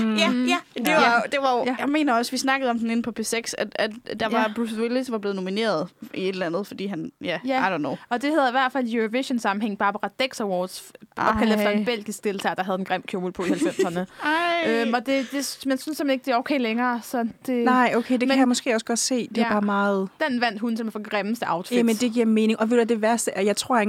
ja, ja, ja. Det var, det var jo, ja. jeg mener også, vi snakkede om den inde på P6, at, at der var ja. Bruce Willis var blevet nomineret i et eller andet, fordi han, ja, yeah, I don't know. Og det hedder i hvert fald Eurovision-sammenhæng Barbara Dex Awards, opkaldt efter en belgisk deltager, der havde en grim kjole på i 90'erne. øhm, og det, det, man synes simpelthen ikke, det er okay længere. Så det, Nej, okay, det men, kan jeg måske også godt se. Det er bare meget... Den vandt hun simpelthen for grimmeste outfit. Jamen, det giver mening. Og ved du, det værste er, jeg tror ikke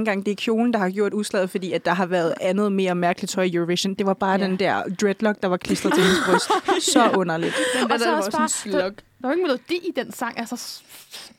engang, det er kjolen, der har gjort udslaget, fordi at der har været andet mere mærkeligt tøj i Eurovision. Det var bare ja. den der dreadlock, der var klistret til hendes bryst. Så ja. underligt. Den der, og så der, også bare, sådan der, der var ikke melodi i den sang. Altså,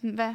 hvad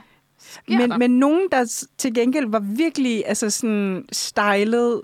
men, men nogen, der til gengæld var virkelig altså sådan stylet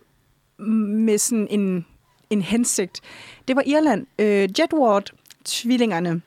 med sådan en, en hensigt, det var Irland. Øh, Jedward, tvillingerne,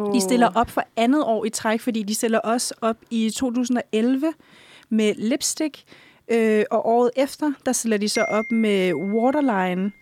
oh. de stiller op for andet år i træk, fordi de stiller også op i 2011 med Lipstick. Øh, og året efter, der stiller de så op med Waterline.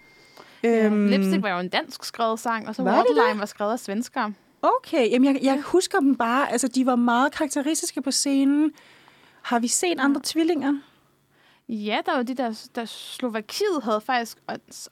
Ja, øhm, Lipstick var jo en dansk skrevet sang, og så var Waterline var skrevet af svensker. Okay, jamen jeg, jeg husker dem bare. Altså, de var meget karakteristiske på scenen. Har vi set andre tvillinger? Ja, der var de der, der Slovakiet havde faktisk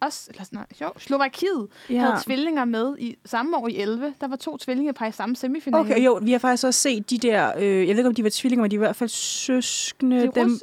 også, eller sådan, jo, Slovakiet ja. havde tvillinger med i samme år i 11. Der var to tvillinger i samme semifinale. Okay, jo, vi har faktisk også set de der, øh, jeg ved ikke om de var tvillinger, men de var i hvert fald søskende. Det dem,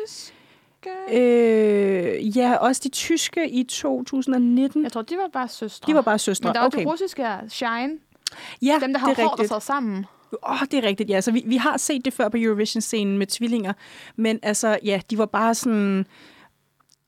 Øh, ja, også de tyske i 2019. Jeg tror, de var bare søstre. De var bare søstre, Men der var okay. de russiske Shine. Ja, Dem, der har hårdt og sammen. Åh, oh, det er rigtigt, ja. Så vi, vi har set det før på Eurovision-scenen med tvillinger. Men altså, ja, de var bare sådan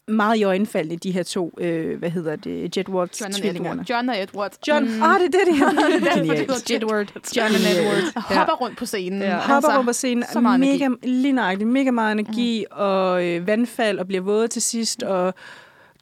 meget i øjenfaldende, de her to, øh, hvad hedder det, Jedward-tvillingerne. John og Edward. John, mm. ah, det er det, det. Genialt. Jedward. John og Edward. Ja. Hopper rundt på scenen. Ja. Hopper altså, rundt på scenen. Så meget mega, energi. Lige nøjagtigt, mega meget energi, mm. og øh, vandfald, og bliver våde til sidst, og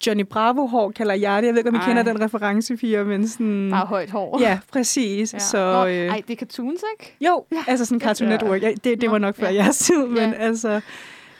Johnny Bravo-hår kalder jeg det. Jeg ved ikke, om I ej. kender den reference, Fia, men sådan... Bare højt hår. Ja, præcis. Ja. Så, Nå, øh... Ej, det er cartoons, ikke? Jo, ja. altså sådan Cartoon ja. Network. Ja, det, det var nok før ja. jeres tid, men ja. altså...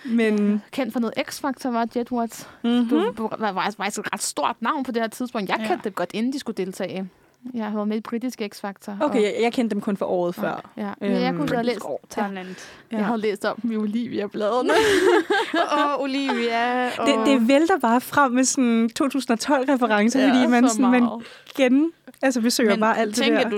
Men... Kendt for noget X-Factor var Jetwatch. Mm-hmm. Du, du var, var faktisk et ret stort navn på det her tidspunkt. Jeg ja. kendte det godt, inden de skulle deltage. Jeg har været med i britisk X-Factor. Okay, og... jeg, jeg kendte dem kun for året før. Ja, ja. Øhm, jeg kunne have læst talent. Ja. Jeg havde læst om dem i Olivia-bladene. og Olivia. Og... Det, det vælter bare frem med sådan 2012-referencer, ja, fordi man, sådan, man gen Altså, vi søger Men bare alt det der. du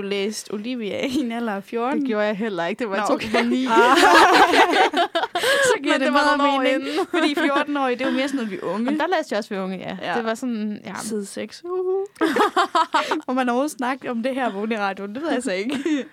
læste Olivia i en alder af 14? Det gjorde jeg heller ikke. Det var Nå, 2009. Okay. så giver Men det, det meget mening. Inden. Fordi 14 år, det er jo mere sådan noget, vi er unge. Men der læste jeg også, vi unge, ja. ja. Det var sådan... Ja. Side 6. Uh-huh. Må man overhovedet snakke om det her på radioen? Det ved jeg så ikke.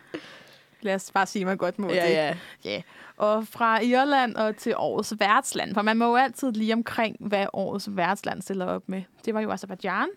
Lad os bare sige, man godt må ja, det. Ja. ja. Og fra Irland og til årets værtsland. For man må jo altid lige omkring, hvad årets værtsland stiller op med. Det var jo Azerbaijan.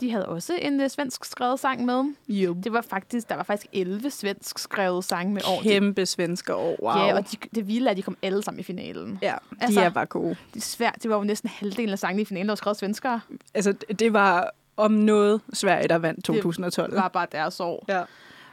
De havde også en uh, svensk skrevet sang med. Jo. Det var faktisk, der var faktisk 11 svensk skrevet sange med år. Kæmpe svenske år, wow. Ja, og de, det vilde er, at de kom alle sammen i finalen. Ja, de altså, er bare gode. Det er svært. Det var jo næsten halvdelen af sangene i finalen, der var skrevet svenskere. Altså, det var om noget Sverige, der vandt 2012. Det var bare deres år. Ja.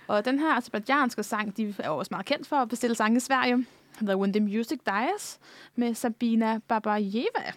Og den her azerbaijanske sang, de er også meget kendt for at bestille sange i Sverige. The When the Music Dies med Sabina Babayeva.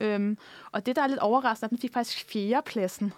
Øhm, og det, der er lidt overraskende, at den fik faktisk fjerdepladsen.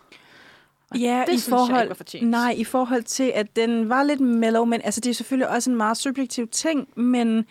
Og ja, det i forhold, jeg Nej, i forhold til, at den var lidt mellow, men altså, det er selvfølgelig også en meget subjektiv ting, men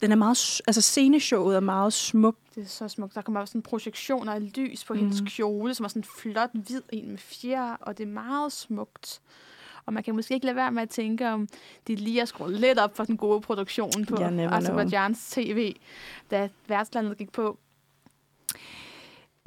den er meget, altså sceneshowet er meget smuk. Det er så smukt. Der kommer også sådan projektioner af lys på mm. hendes kjole, som er sådan flot hvid en med fjer, og det er meget smukt. Og man kan måske ikke lade være med at tænke, om de lige har skruet lidt op for den gode produktion på Azerbaijan's TV, da værtslandet gik på.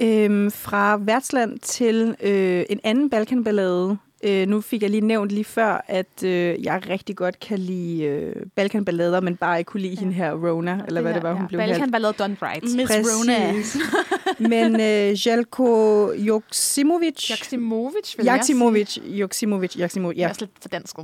Øhm, fra værtsland til øh, en anden Balkanballade. Øh, nu fik jeg lige nævnt lige før, at øh, jeg rigtig godt kan lide øh, Balkanballader, men bare ikke kunne lide ja. hende her, Rona, eller hvad det var, hun ja. blev Balkanballade done right. Miss Rona. men øh, Jelko Joksimovic... Joksimovic, vil Joksimovic, Joksimovic, Joksimovic, ja. Jeg er slet for dansk.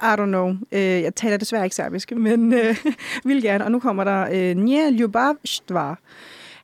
I don't know. Øh, jeg taler desværre ikke serbisk, men øh, vil gerne. Og nu kommer der øh, Nje Ljubavštvar.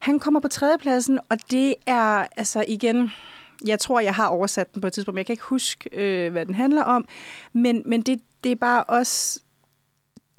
Han kommer på tredjepladsen, og det er altså igen... Jeg tror, jeg har oversat den på et tidspunkt, men jeg kan ikke huske, øh, hvad den handler om. Men, men det, det er bare også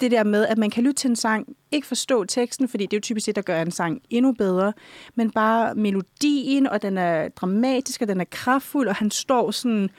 det der med, at man kan lytte til en sang, ikke forstå teksten, fordi det er jo typisk det, der gør en sang endnu bedre, men bare melodien, og den er dramatisk, og den er kraftfuld, og han står sådan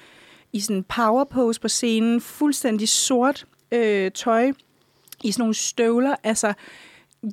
i sådan en power pose på scenen, fuldstændig sort øh, tøj, i sådan nogle støvler. Altså,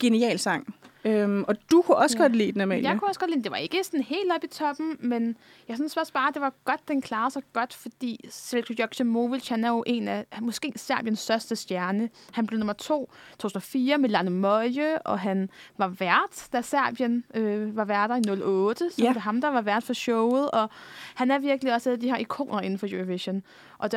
genial sang. Øhm, og du kunne også ja. godt lide den, Amalie. Jeg kunne også godt lide den. Det var ikke sådan helt oppe i toppen, men jeg synes også bare, at det var godt, den klarede sig godt, fordi Svetko Joksimovic, han er jo en af, måske Serbiens største stjerne. Han blev nummer to 2004 med Lane Møje, og han var vært, da Serbien øh, var værter i 08. Så ja. det var ham, der var vært for showet, og han er virkelig også af de her ikoner inden for Eurovision. Og det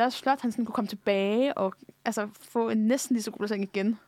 er også flot, at han sådan kunne komme tilbage og altså, få en næsten lige så god sang igen.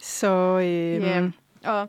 Så, øh... Ja, og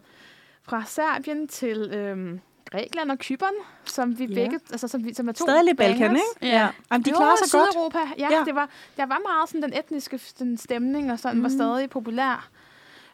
fra Serbien til øhm, Grækenland og Kypern, som vi ja. begge, altså som, vi, som er to Stadig lidt Balkan, ikke? Ja. ja. Jamen, de klarer sig godt. Europa. Ja, ja, det var, der var meget sådan den etniske den stemning, og sådan mm. var stadig populær.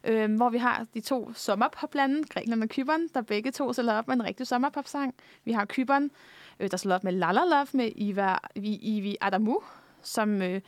Øhm, hvor vi har de to sommerpoplande, Grækenland og Kypern, der begge to sætter op med en rigtig sommerpopsang. Vi har Kypern, øh, der sætter op med Lala Love med Iva, Ivi Adamu, som øh,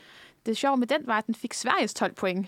det sjove med den var, at den fik Sveriges 12 point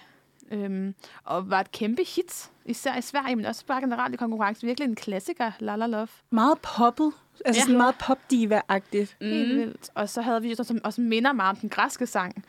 Øhm, og var et kæmpe hit, især i Sverige, men også bare generelt i konkurrence. Virkelig en klassiker, La La Love. Meget poppet. Altså ja. sådan meget pop-diva-agtigt. Mm. Helt vildt. Og så havde vi jo som også minder meget om den græske sang,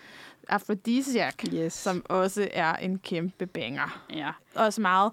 Aphrodisiac, yes. som også er en kæmpe banger. Ja. Også meget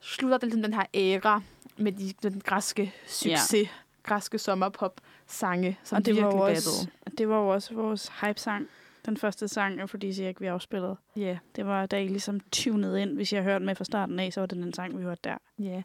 slutter det ligesom den her æra med de, den græske succes, ja. græske sommerpop-sange, som og det virkelig var også, Det var jo også vores hype-sang. Den første sang, Aphrodisiac, vi afspillede. Ja. Yeah. Det var da I ligesom tunede ind. Hvis jeg hørte med fra starten af, så var det den sang, vi hørte der. Ja. Yeah.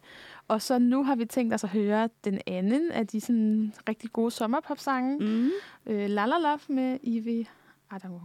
Og så nu har vi tænkt os at høre den anden af de sådan rigtig gode sommerpop-sange. Mm. Øh, La La Love med Ivy Adamo.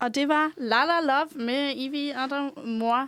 Og det var La La Love med Ivy Adamo.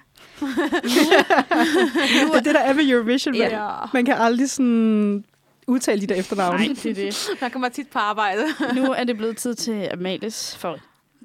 det er det, der er ved Eurovision. Ja. Man kan aldrig sådan udtale de der efternavne. Nej, det er det. Jeg kommer tit på arbejde. nu er det blevet tid til Amalies for.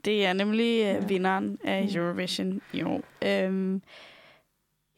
Det er nemlig ja. vinderen af Eurovision i år. Øhm,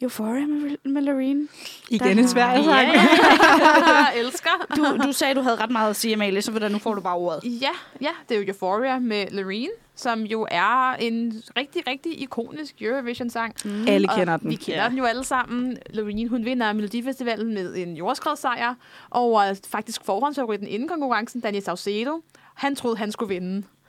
Euphoria med, med Loreen. Igen en svær sang. Ja, jeg elsker. Du, du sagde, du havde ret meget at sige, Amalie, så nu får du bare ordet. Ja, ja, det er jo Euphoria med Loreen, som jo er en rigtig, rigtig ikonisk Eurovision-sang. Mm. Alle kender og den. Vi kender ja. den jo alle sammen. Loreen, hun vinder Melodifestivalen med en jordskredssejr over faktisk forhåndsfavoritten inden konkurrencen, Daniel Saucedo. Han troede, han skulle vinde.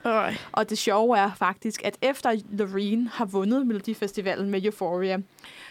Øj. Og det sjove er faktisk, at efter Loreen har vundet Melodifestivalen med Euphoria,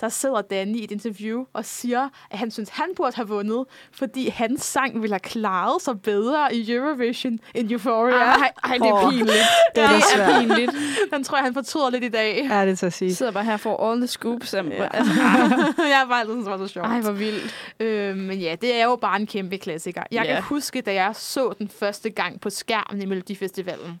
der sidder Danny i et interview og siger, at han synes, han burde have vundet, fordi hans sang ville have klaret sig bedre i Eurovision end Euphoria. Ej, ej det er pinligt. det er, det er pinligt. Den tror jeg, han fortryder lidt i dag. Ja, det er så sige. Sidder bare her for all the scoops. Ja. altså, jeg bare altid det var så sjovt. Ej, hvor vildt. Øh, men ja, det er jo bare en kæmpe klassiker. Jeg yeah. kan huske, da jeg så den første gang på skærmen i Melodifestivalen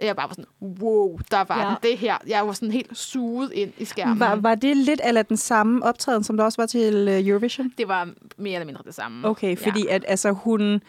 jeg bare var sådan, wow, der var ja. den, det her. Jeg var sådan helt suget ind i skærmen. Var, var det lidt eller den samme optræden, som der også var til øh, Eurovision? Det var mere eller mindre det samme. Okay, fordi ja. at altså, hun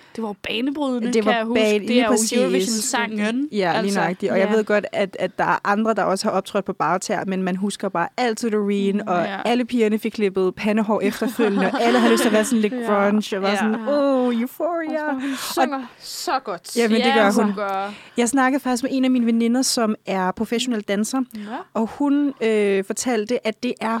det var banebrydende, det var kan jeg huske. Bane, det er jo Eurovision-sangen. Ja, lige altså, nøjagtigt. Og ja. jeg ved godt, at, at der er andre, der også har optrådt på bagtær, men man husker bare altid Doreen, mm, og ja. alle pigerne fik klippet pandehår efterfølgende, og alle har lyst til at være sådan lidt grunge, og var ja. sådan, oh, euphoria. Og hun synger og, så godt. Jamen, det gør hun. Gør. Jeg snakkede faktisk med en af mine veninder, som er professionel danser, ja. og hun øh, fortalte, at det er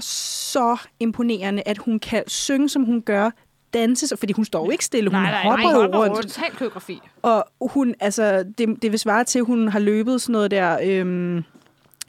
så imponerende, at hun kan synge, som hun gør, danse, fordi hun står jo ikke stille, hun nej, nej, hopper rundt. rundt. Total koreografi. Og hun, altså, det, det vil svare til, at hun har løbet sådan noget der... Øhm,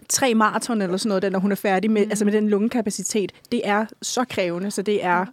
tre maraton eller sådan noget, når hun er færdig med, mm. altså med den lungekapacitet. Det er så krævende, så det er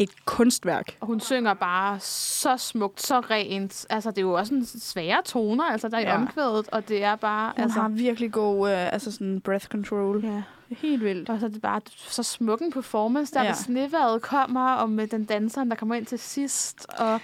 et kunstværk. Og hun synger bare så smukt, så rent. Altså, det er jo også en svære toner, altså, der er ja. i omkvædet, og det er bare... Hun altså, har virkelig god uh, altså sådan breath control. Ja. Helt vildt. Og så er det bare så smuk en performance, der ja. sneværet kommer, og med den danseren, der kommer ind til sidst, og...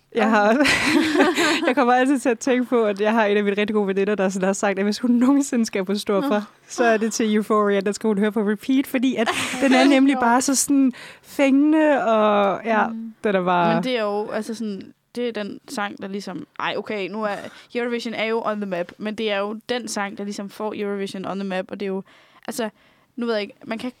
Jeg, har, jeg kommer altid til at tænke på, at jeg har en af mine rigtig gode veninder, der sådan har sagt, at hvis hun nogensinde skal på stor for, så er det til Euphoria, der skal hun høre på repeat, fordi at den er nemlig bare så sådan fængende, og ja, mm. den er bare... Men det er jo, altså sådan, det er den sang, der ligesom... Ej, okay, nu er... Eurovision er jo on the map, men det er jo den sang, der ligesom får Eurovision on the map, og det er jo... Altså, nu ved jeg ikke, man kan ikke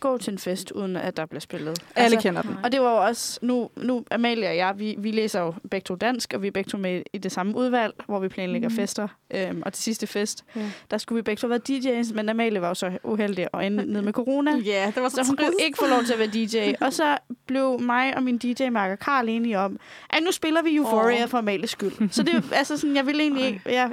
gå til en fest, uden at der bliver spillet. Alle altså, kender den. Og det var jo også, nu, nu Amalie og jeg, vi, vi læser jo begge to dansk, og vi er begge to med i det samme udvalg, hvor vi planlægger mm. fester. Øhm, og til sidste fest, ja. der skulle vi begge to være DJ's, men Amalie var jo så uheldig og ende ned med corona. Ja, det var så Så hun trist. kunne ikke få lov til at være DJ. og så blev mig og min DJ-marker Karl enige om, at nu spiller vi Euphoria oh. for Amalies skyld. Så det altså sådan, jeg vil egentlig, jeg,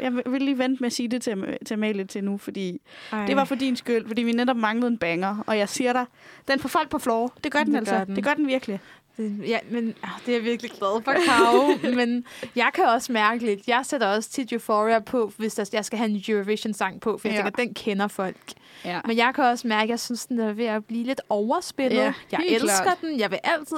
jeg vil lige vente med at sige det til, til Amalie til nu, fordi Ej. det var for din skyld, fordi vi netop manglede en banger, og jeg siger dig, den får folk på floor. Det gør den det altså. Gør den. Det gør den virkelig. Det, ja, men ja, det er jeg virkelig glad for, Karo. men jeg kan også mærke lidt, jeg sætter også tit Euphoria på, hvis der, jeg skal have en Eurovision-sang på, for jeg ja. tænker, den kender folk. Ja. Men jeg kan også mærke, at jeg synes, den er ved at blive lidt overspillet. Ja, jeg elsker klart. den, jeg vil altid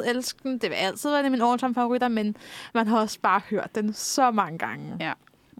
elske den, det vil altid være en af mine all favoritter, men man har også bare hørt den så mange gange ja.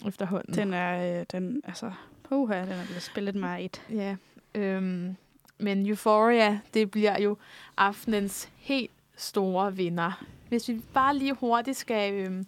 efterhånden. Den er, øh, den, altså, puha, den er blevet spillet mig et. Ja, øhm, men Euphoria, det bliver jo aftenens helt store vinder. Hvis vi bare lige hurtigt skal øh,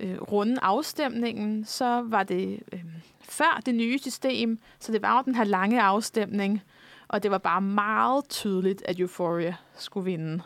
øh, runde afstemningen, så var det øh, før det nye system, så det var jo den her lange afstemning, og det var bare meget tydeligt, at Euphoria skulle vinde.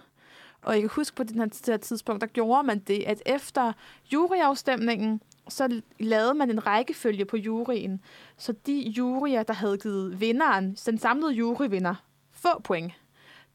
Og jeg kan huske på det her, tidspunkt, der gjorde man det, at efter juryafstemningen, så lavede man en rækkefølge på juryen. Så de juryer, der havde givet vinderen, den samlede juryvinder, få point,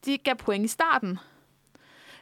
de gav point i starten.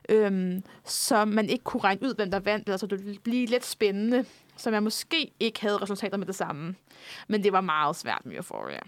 Øhm, så man ikke kunne regne ud, hvem der vandt, altså det ville blive lidt spændende, så man måske ikke havde resultater med det samme. Men det var meget svært med Euphoria.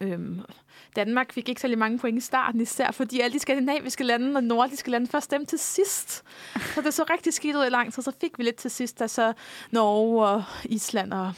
Øhm, Danmark fik ikke særlig mange point i starten, især fordi alle de skandinaviske lande og nordiske lande først stemte til sidst. Så det så rigtig skidt ud i lang tid, så fik vi lidt til sidst, da så Norge og Island og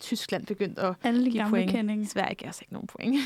Tyskland begyndte at Alle de give point. kendinger. Sverige gav os ikke nogen point.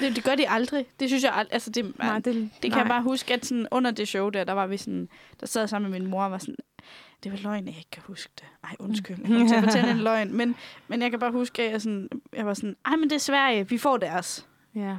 Det, det gør de aldrig. Det synes jeg aldrig. Altså, det, Nej, det, det kan nej. jeg bare huske, at sådan, under det show der, der var vi sådan, der sad sammen med min mor og var sådan, det var løgn, jeg ikke kan huske det. Ej, undskyld. Jeg til at fortælle en løgn. Men, men jeg kan bare huske, at jeg, sådan, jeg var sådan, ej, men det er Sverige. Vi får deres. Ja.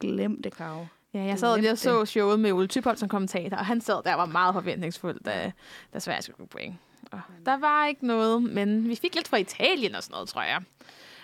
Glem det, Karo. Ja, jeg sad lige og så showet med Ole Typholt som kommentator, og han sad der og var meget forventningsfuld, da, da Sverige skulle point. Og der var ikke noget, men vi fik lidt fra Italien og sådan noget, tror jeg.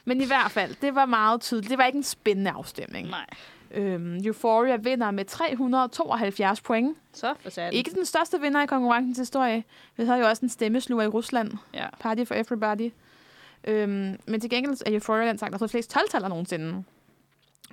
Men i hvert fald, det var meget tydeligt. Det var ikke en spændende afstemning. Nej. Øhm, Euphoria vinder med 372 point. Så for satan. Ikke den største vinder i konkurrencens historie. Vi havde jo også en stemmesluger i Rusland. Ja. Party for Everybody. Øhm, men til gengæld er Euphoria den sang, der har fået flest 12 nogensinde.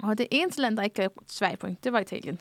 Og det eneste land, der ikke gav Sverige point, det var Italien.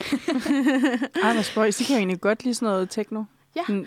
Ej, hvor spøjs. De kan jo egentlig godt lide sådan noget techno. Ja. Sådan,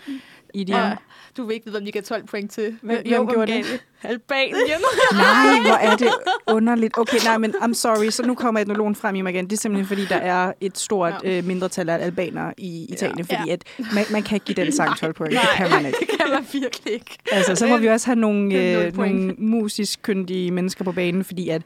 I de Ja. Du vil ikke vide, hvem de gav 12 point til. Hvem, hvem gjorde det? Albanien. Nej, hvor er det underligt. Okay, nej, men I'm sorry. Så nu kommer etnologen frem i mig igen. Det er simpelthen, fordi der er et stort Ja. øh, mindretal af albanere i Italien. Ja. Fordi at man, man kan ikke give den sang 12 point. Det kan man ikke. det kan man virkelig ikke. Altså, så må vi også have nogle, er øh, nogle musisk kyndige mennesker på banen, fordi at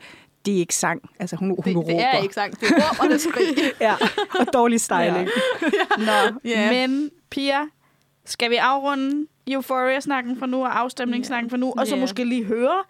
det er ikke sang. Altså, hun, hun Det, råber. det er ikke sagt. Det er råb og det skrig. Ja, og dårlig styling. Nå, Ja. men Pia, skal vi afrunde Euphoria-snakken fra nu og afstemningssnakken fra nu, og så Ja. måske lige høre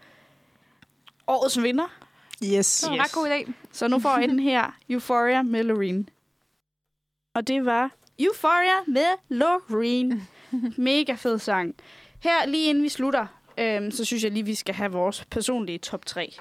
årets vinder? Yes. Det var en ret god idé. Så nu får I den her Euphoria med Loreen. Og det var Euphoria med Loreen. Mega fed sang. Her, lige inden vi slutter, øhm, så synes jeg lige, vi skal have vores personlige top 3.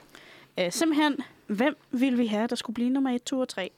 Øh, simpelthen, hvem vil vi have, der skulle blive nummer 1, 2 og 3?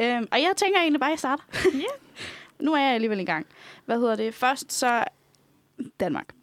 Øhm, og jeg tænker egentlig bare, at jeg starter. Ja. nu er jeg alligevel i gang. Hvad hedder det? Først så Danmark.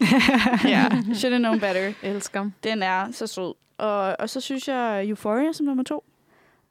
ja, should have known better. Elsker. Den er så sød. Og, og så synes jeg Euphoria som nummer to.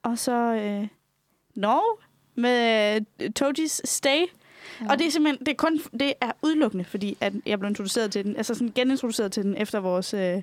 Og så øh, Norge med øh, Toji's Stay. Ja. Og det er simpelthen, det er kun, det er udelukkende, fordi at jeg blev introduceret til den, altså sådan genintroduceret til den efter vores, øh,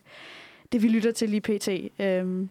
det vi lytter til lige pt. Øh,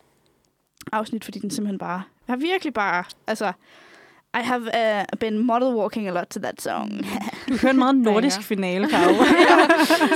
afsnit, fordi den simpelthen bare, har virkelig bare, altså, I have uh, been model walking a lot to that song. Du hører en meget nordisk finale, Karo.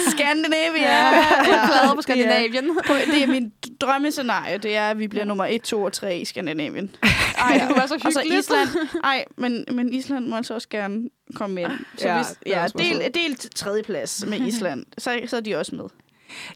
Scandinavia! Ja, plade på det er- Skandinavien. Det er min drømmescenarie, det er, at vi bliver nummer 1, 2 og 3 i Skandinavien. Ej, det var så Og så hyggeligt. Island. Ej, men, men Island må altså også gerne komme ind. Så Ja, ja, hvis, ja del, del tredjeplads med Island, så, så er de også med.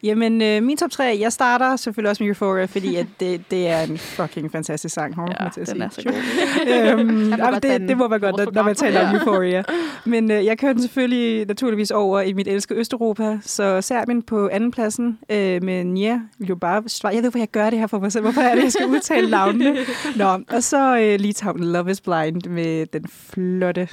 Jamen, øh, min top 3, jeg starter selvfølgelig også med Euphoria, fordi at det, det er en fucking fantastisk sang, har Ja, til at den sige. er så god. øhm, godt det, det må man godt, når, når man taler om. Euphoria. Men øh, jeg kører den selvfølgelig naturligvis over i mit elskede Østeuropa, så Serbien på andenpladsen øh, med Nja Ljubav. Jeg ved, hvorfor jeg gør det her for mig selv. Hvorfor er det, jeg skal udtale navnene? Nå, og så øh, Litauen Love is Blind med den flotte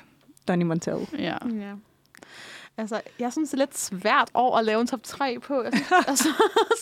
Donny Montel. Ja. Ja. Altså, jeg synes, det er lidt svært år at lave en top 3 på. Jeg synes, altså,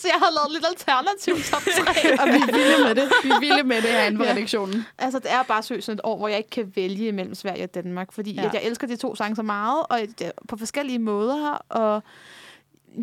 så jeg har lavet lidt alternativ top 3. Og vi er vilde med det. Vi er vilde med det herinde på Ja. redaktionen. Altså, det er bare seriøst sådan et år, hvor jeg ikke kan vælge mellem Sverige og Danmark, fordi Ja. at jeg elsker de to sange så meget, og på forskellige måder, og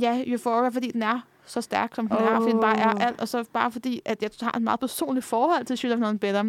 ja, Euphoria, fordi den er så stærk, som den oh. er, fordi den bare er alt, og så bare fordi, at jeg har en meget personlig forhold til Should Have Known Better.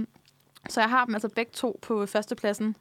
Så jeg har dem altså begge to på førstepladsen.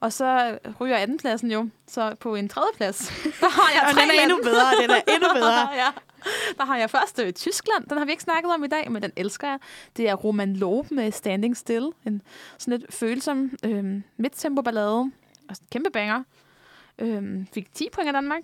Og så ryger andenpladsen jo, så på en tredjeplads. Der har jeg Og den er endnu bedre, den er endnu bedre. ja. Der har jeg først øh, Tyskland. Den har vi ikke snakket om i dag, men den elsker jeg. Det er Roman Lob med Standing Still. En sådan lidt følsom øh, midtempo-ballade. Og kæmpe banger. Øh, fik 10 point af Danmark.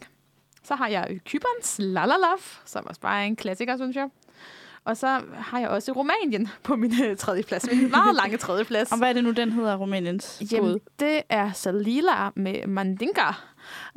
Så har jeg Kyperns La La Love, som også bare er en klassiker, synes jeg. Og så har jeg også Rumænien på min øh, tredje plads. Min meget lange tredje plads. Og hvad er det nu, den hedder, Rumæniens Jamen, det er Salila med Mandinga.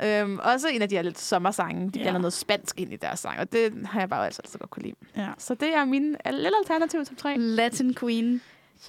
Øhm, også en af de her lidt sommersange. De Ja. blander noget spansk ind i deres sang, og det har jeg bare altid så godt kunne lide. Ja. Så det er min lille alternativ top 3. Latin Queen.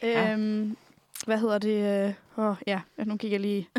Ja. Øhm, hvad hedder det? Åh, oh, ja, nu kigger jeg lige,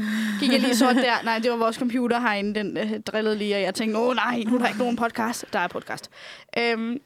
kigger jeg lige sort der. Nej, det var vores computer herinde, den øh, drillede lige, og jeg tænkte, åh oh, nej, nu er der ikke nogen podcast. Der er podcast. Øhm,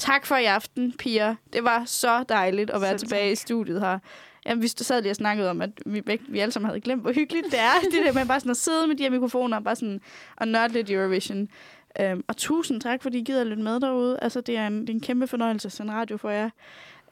tak for i aften, Pia. Det var så dejligt at være Selv tilbage tak. i studiet her. Jamen, vi sad lige og snakkede om, at vi, begge, vi alle sammen havde glemt, hvor hyggeligt det er. det der med bare sådan at sidde med de her mikrofoner og bare sådan og nørde lidt Eurovision. Øhm, og tusind tak, fordi I gider lidt med derude. Altså, det er en, det er en kæmpe fornøjelse at sende radio for jer.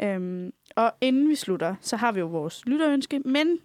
Øhm, og inden vi slutter, så har vi jo vores lytterønske, men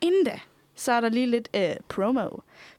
inden da, så er der lige lidt øh, promo.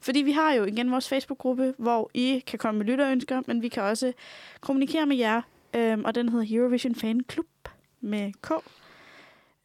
Fordi vi har jo igen vores Facebook-gruppe, hvor I kan komme med lytterønsker, men vi kan også kommunikere med jer, øhm, og den hedder Eurovision Fan Club med K.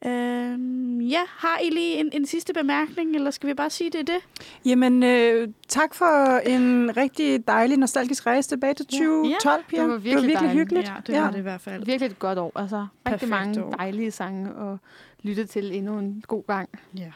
Øhm, ja, har I lige en, en sidste bemærkning, eller skal vi bare sige, det er det? Jamen, øh, tak for en rigtig dejlig, nostalgisk rejse tilbage til 2012, ja. Det var virkelig, det var virkelig hyggeligt. Ja, det ja. var det i hvert fald. Virkelig et godt år. Altså, Perfekt rigtig mange år. dejlige sange at lytte til endnu en god gang. Ja.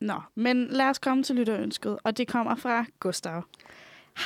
Nå, men lad os komme til lytterønsket, og det kommer fra Gustav.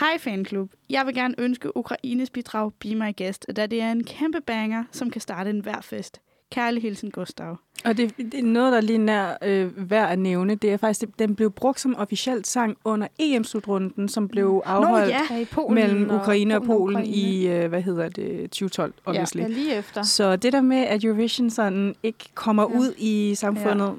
Hej fanklub. Jeg vil gerne ønske Ukraines bidrag Be My Guest, da det er en kæmpe banger, som kan starte en hver fest. Kærlig hilsen, Gustav. Og det, det er noget, der lige nær øh, værd at nævne. Det er faktisk, den blev brugt som officielt sang under EM-slutrunden, som blev afholdt Nå, ja. i Polen mellem Ukraine og Polen, og Polen i, øh, hvad hedder det, 2012, obviously. Ja, lige efter. Så det der med, at Eurovision sådan ikke kommer ja. ud i samfundet,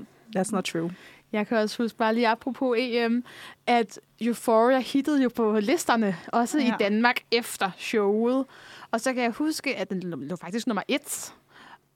ja. that's not true. Jeg kan også huske, bare lige apropos EM, at Euphoria hittede jo på listerne, også ja. i Danmark efter showet. Og så kan jeg huske, at den lå faktisk nummer et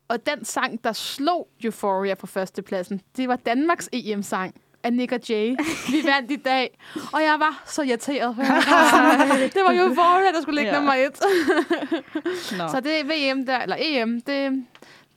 og den sang, der slog Euphoria på førstepladsen, det var Danmarks EM-sang af Nick og Jay. Vi vandt i dag, og jeg var så irriteret. For jeg det var Euphoria, der skulle ligge yeah. nummer et. no. Så det VM der, eller EM, det,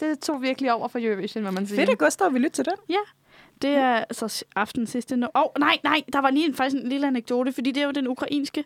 det tog virkelig over for Eurovision, må man sige. Fedt, Gustav vi lytte til den. Ja. Det er så aften sidste. Åh, oh, nej, nej, der var lige en, faktisk en lille anekdote, fordi det er jo den ukrainske.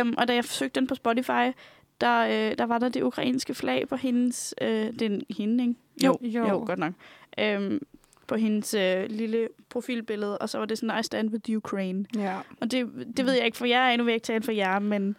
Um, og da jeg forsøgte den på Spotify, der, øh, der var der det ukrainske flag på hendes... Øh, den hende, ikke? Jo, jo. jo godt nok. Øhm, på hendes øh, lille profilbillede, og så var det sådan, I stand with Ukraine. Ja. Og det, det ved jeg ikke, for jeg er endnu ikke tale for jer, men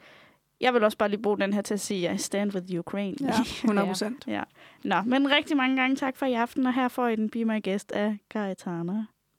jeg vil også bare lige bruge den her til at sige, I stand with Ukraine. Ja, 100 procent. ja. Nå, men rigtig mange gange tak for i aften, og her får I den Be My Guest af Gaetana.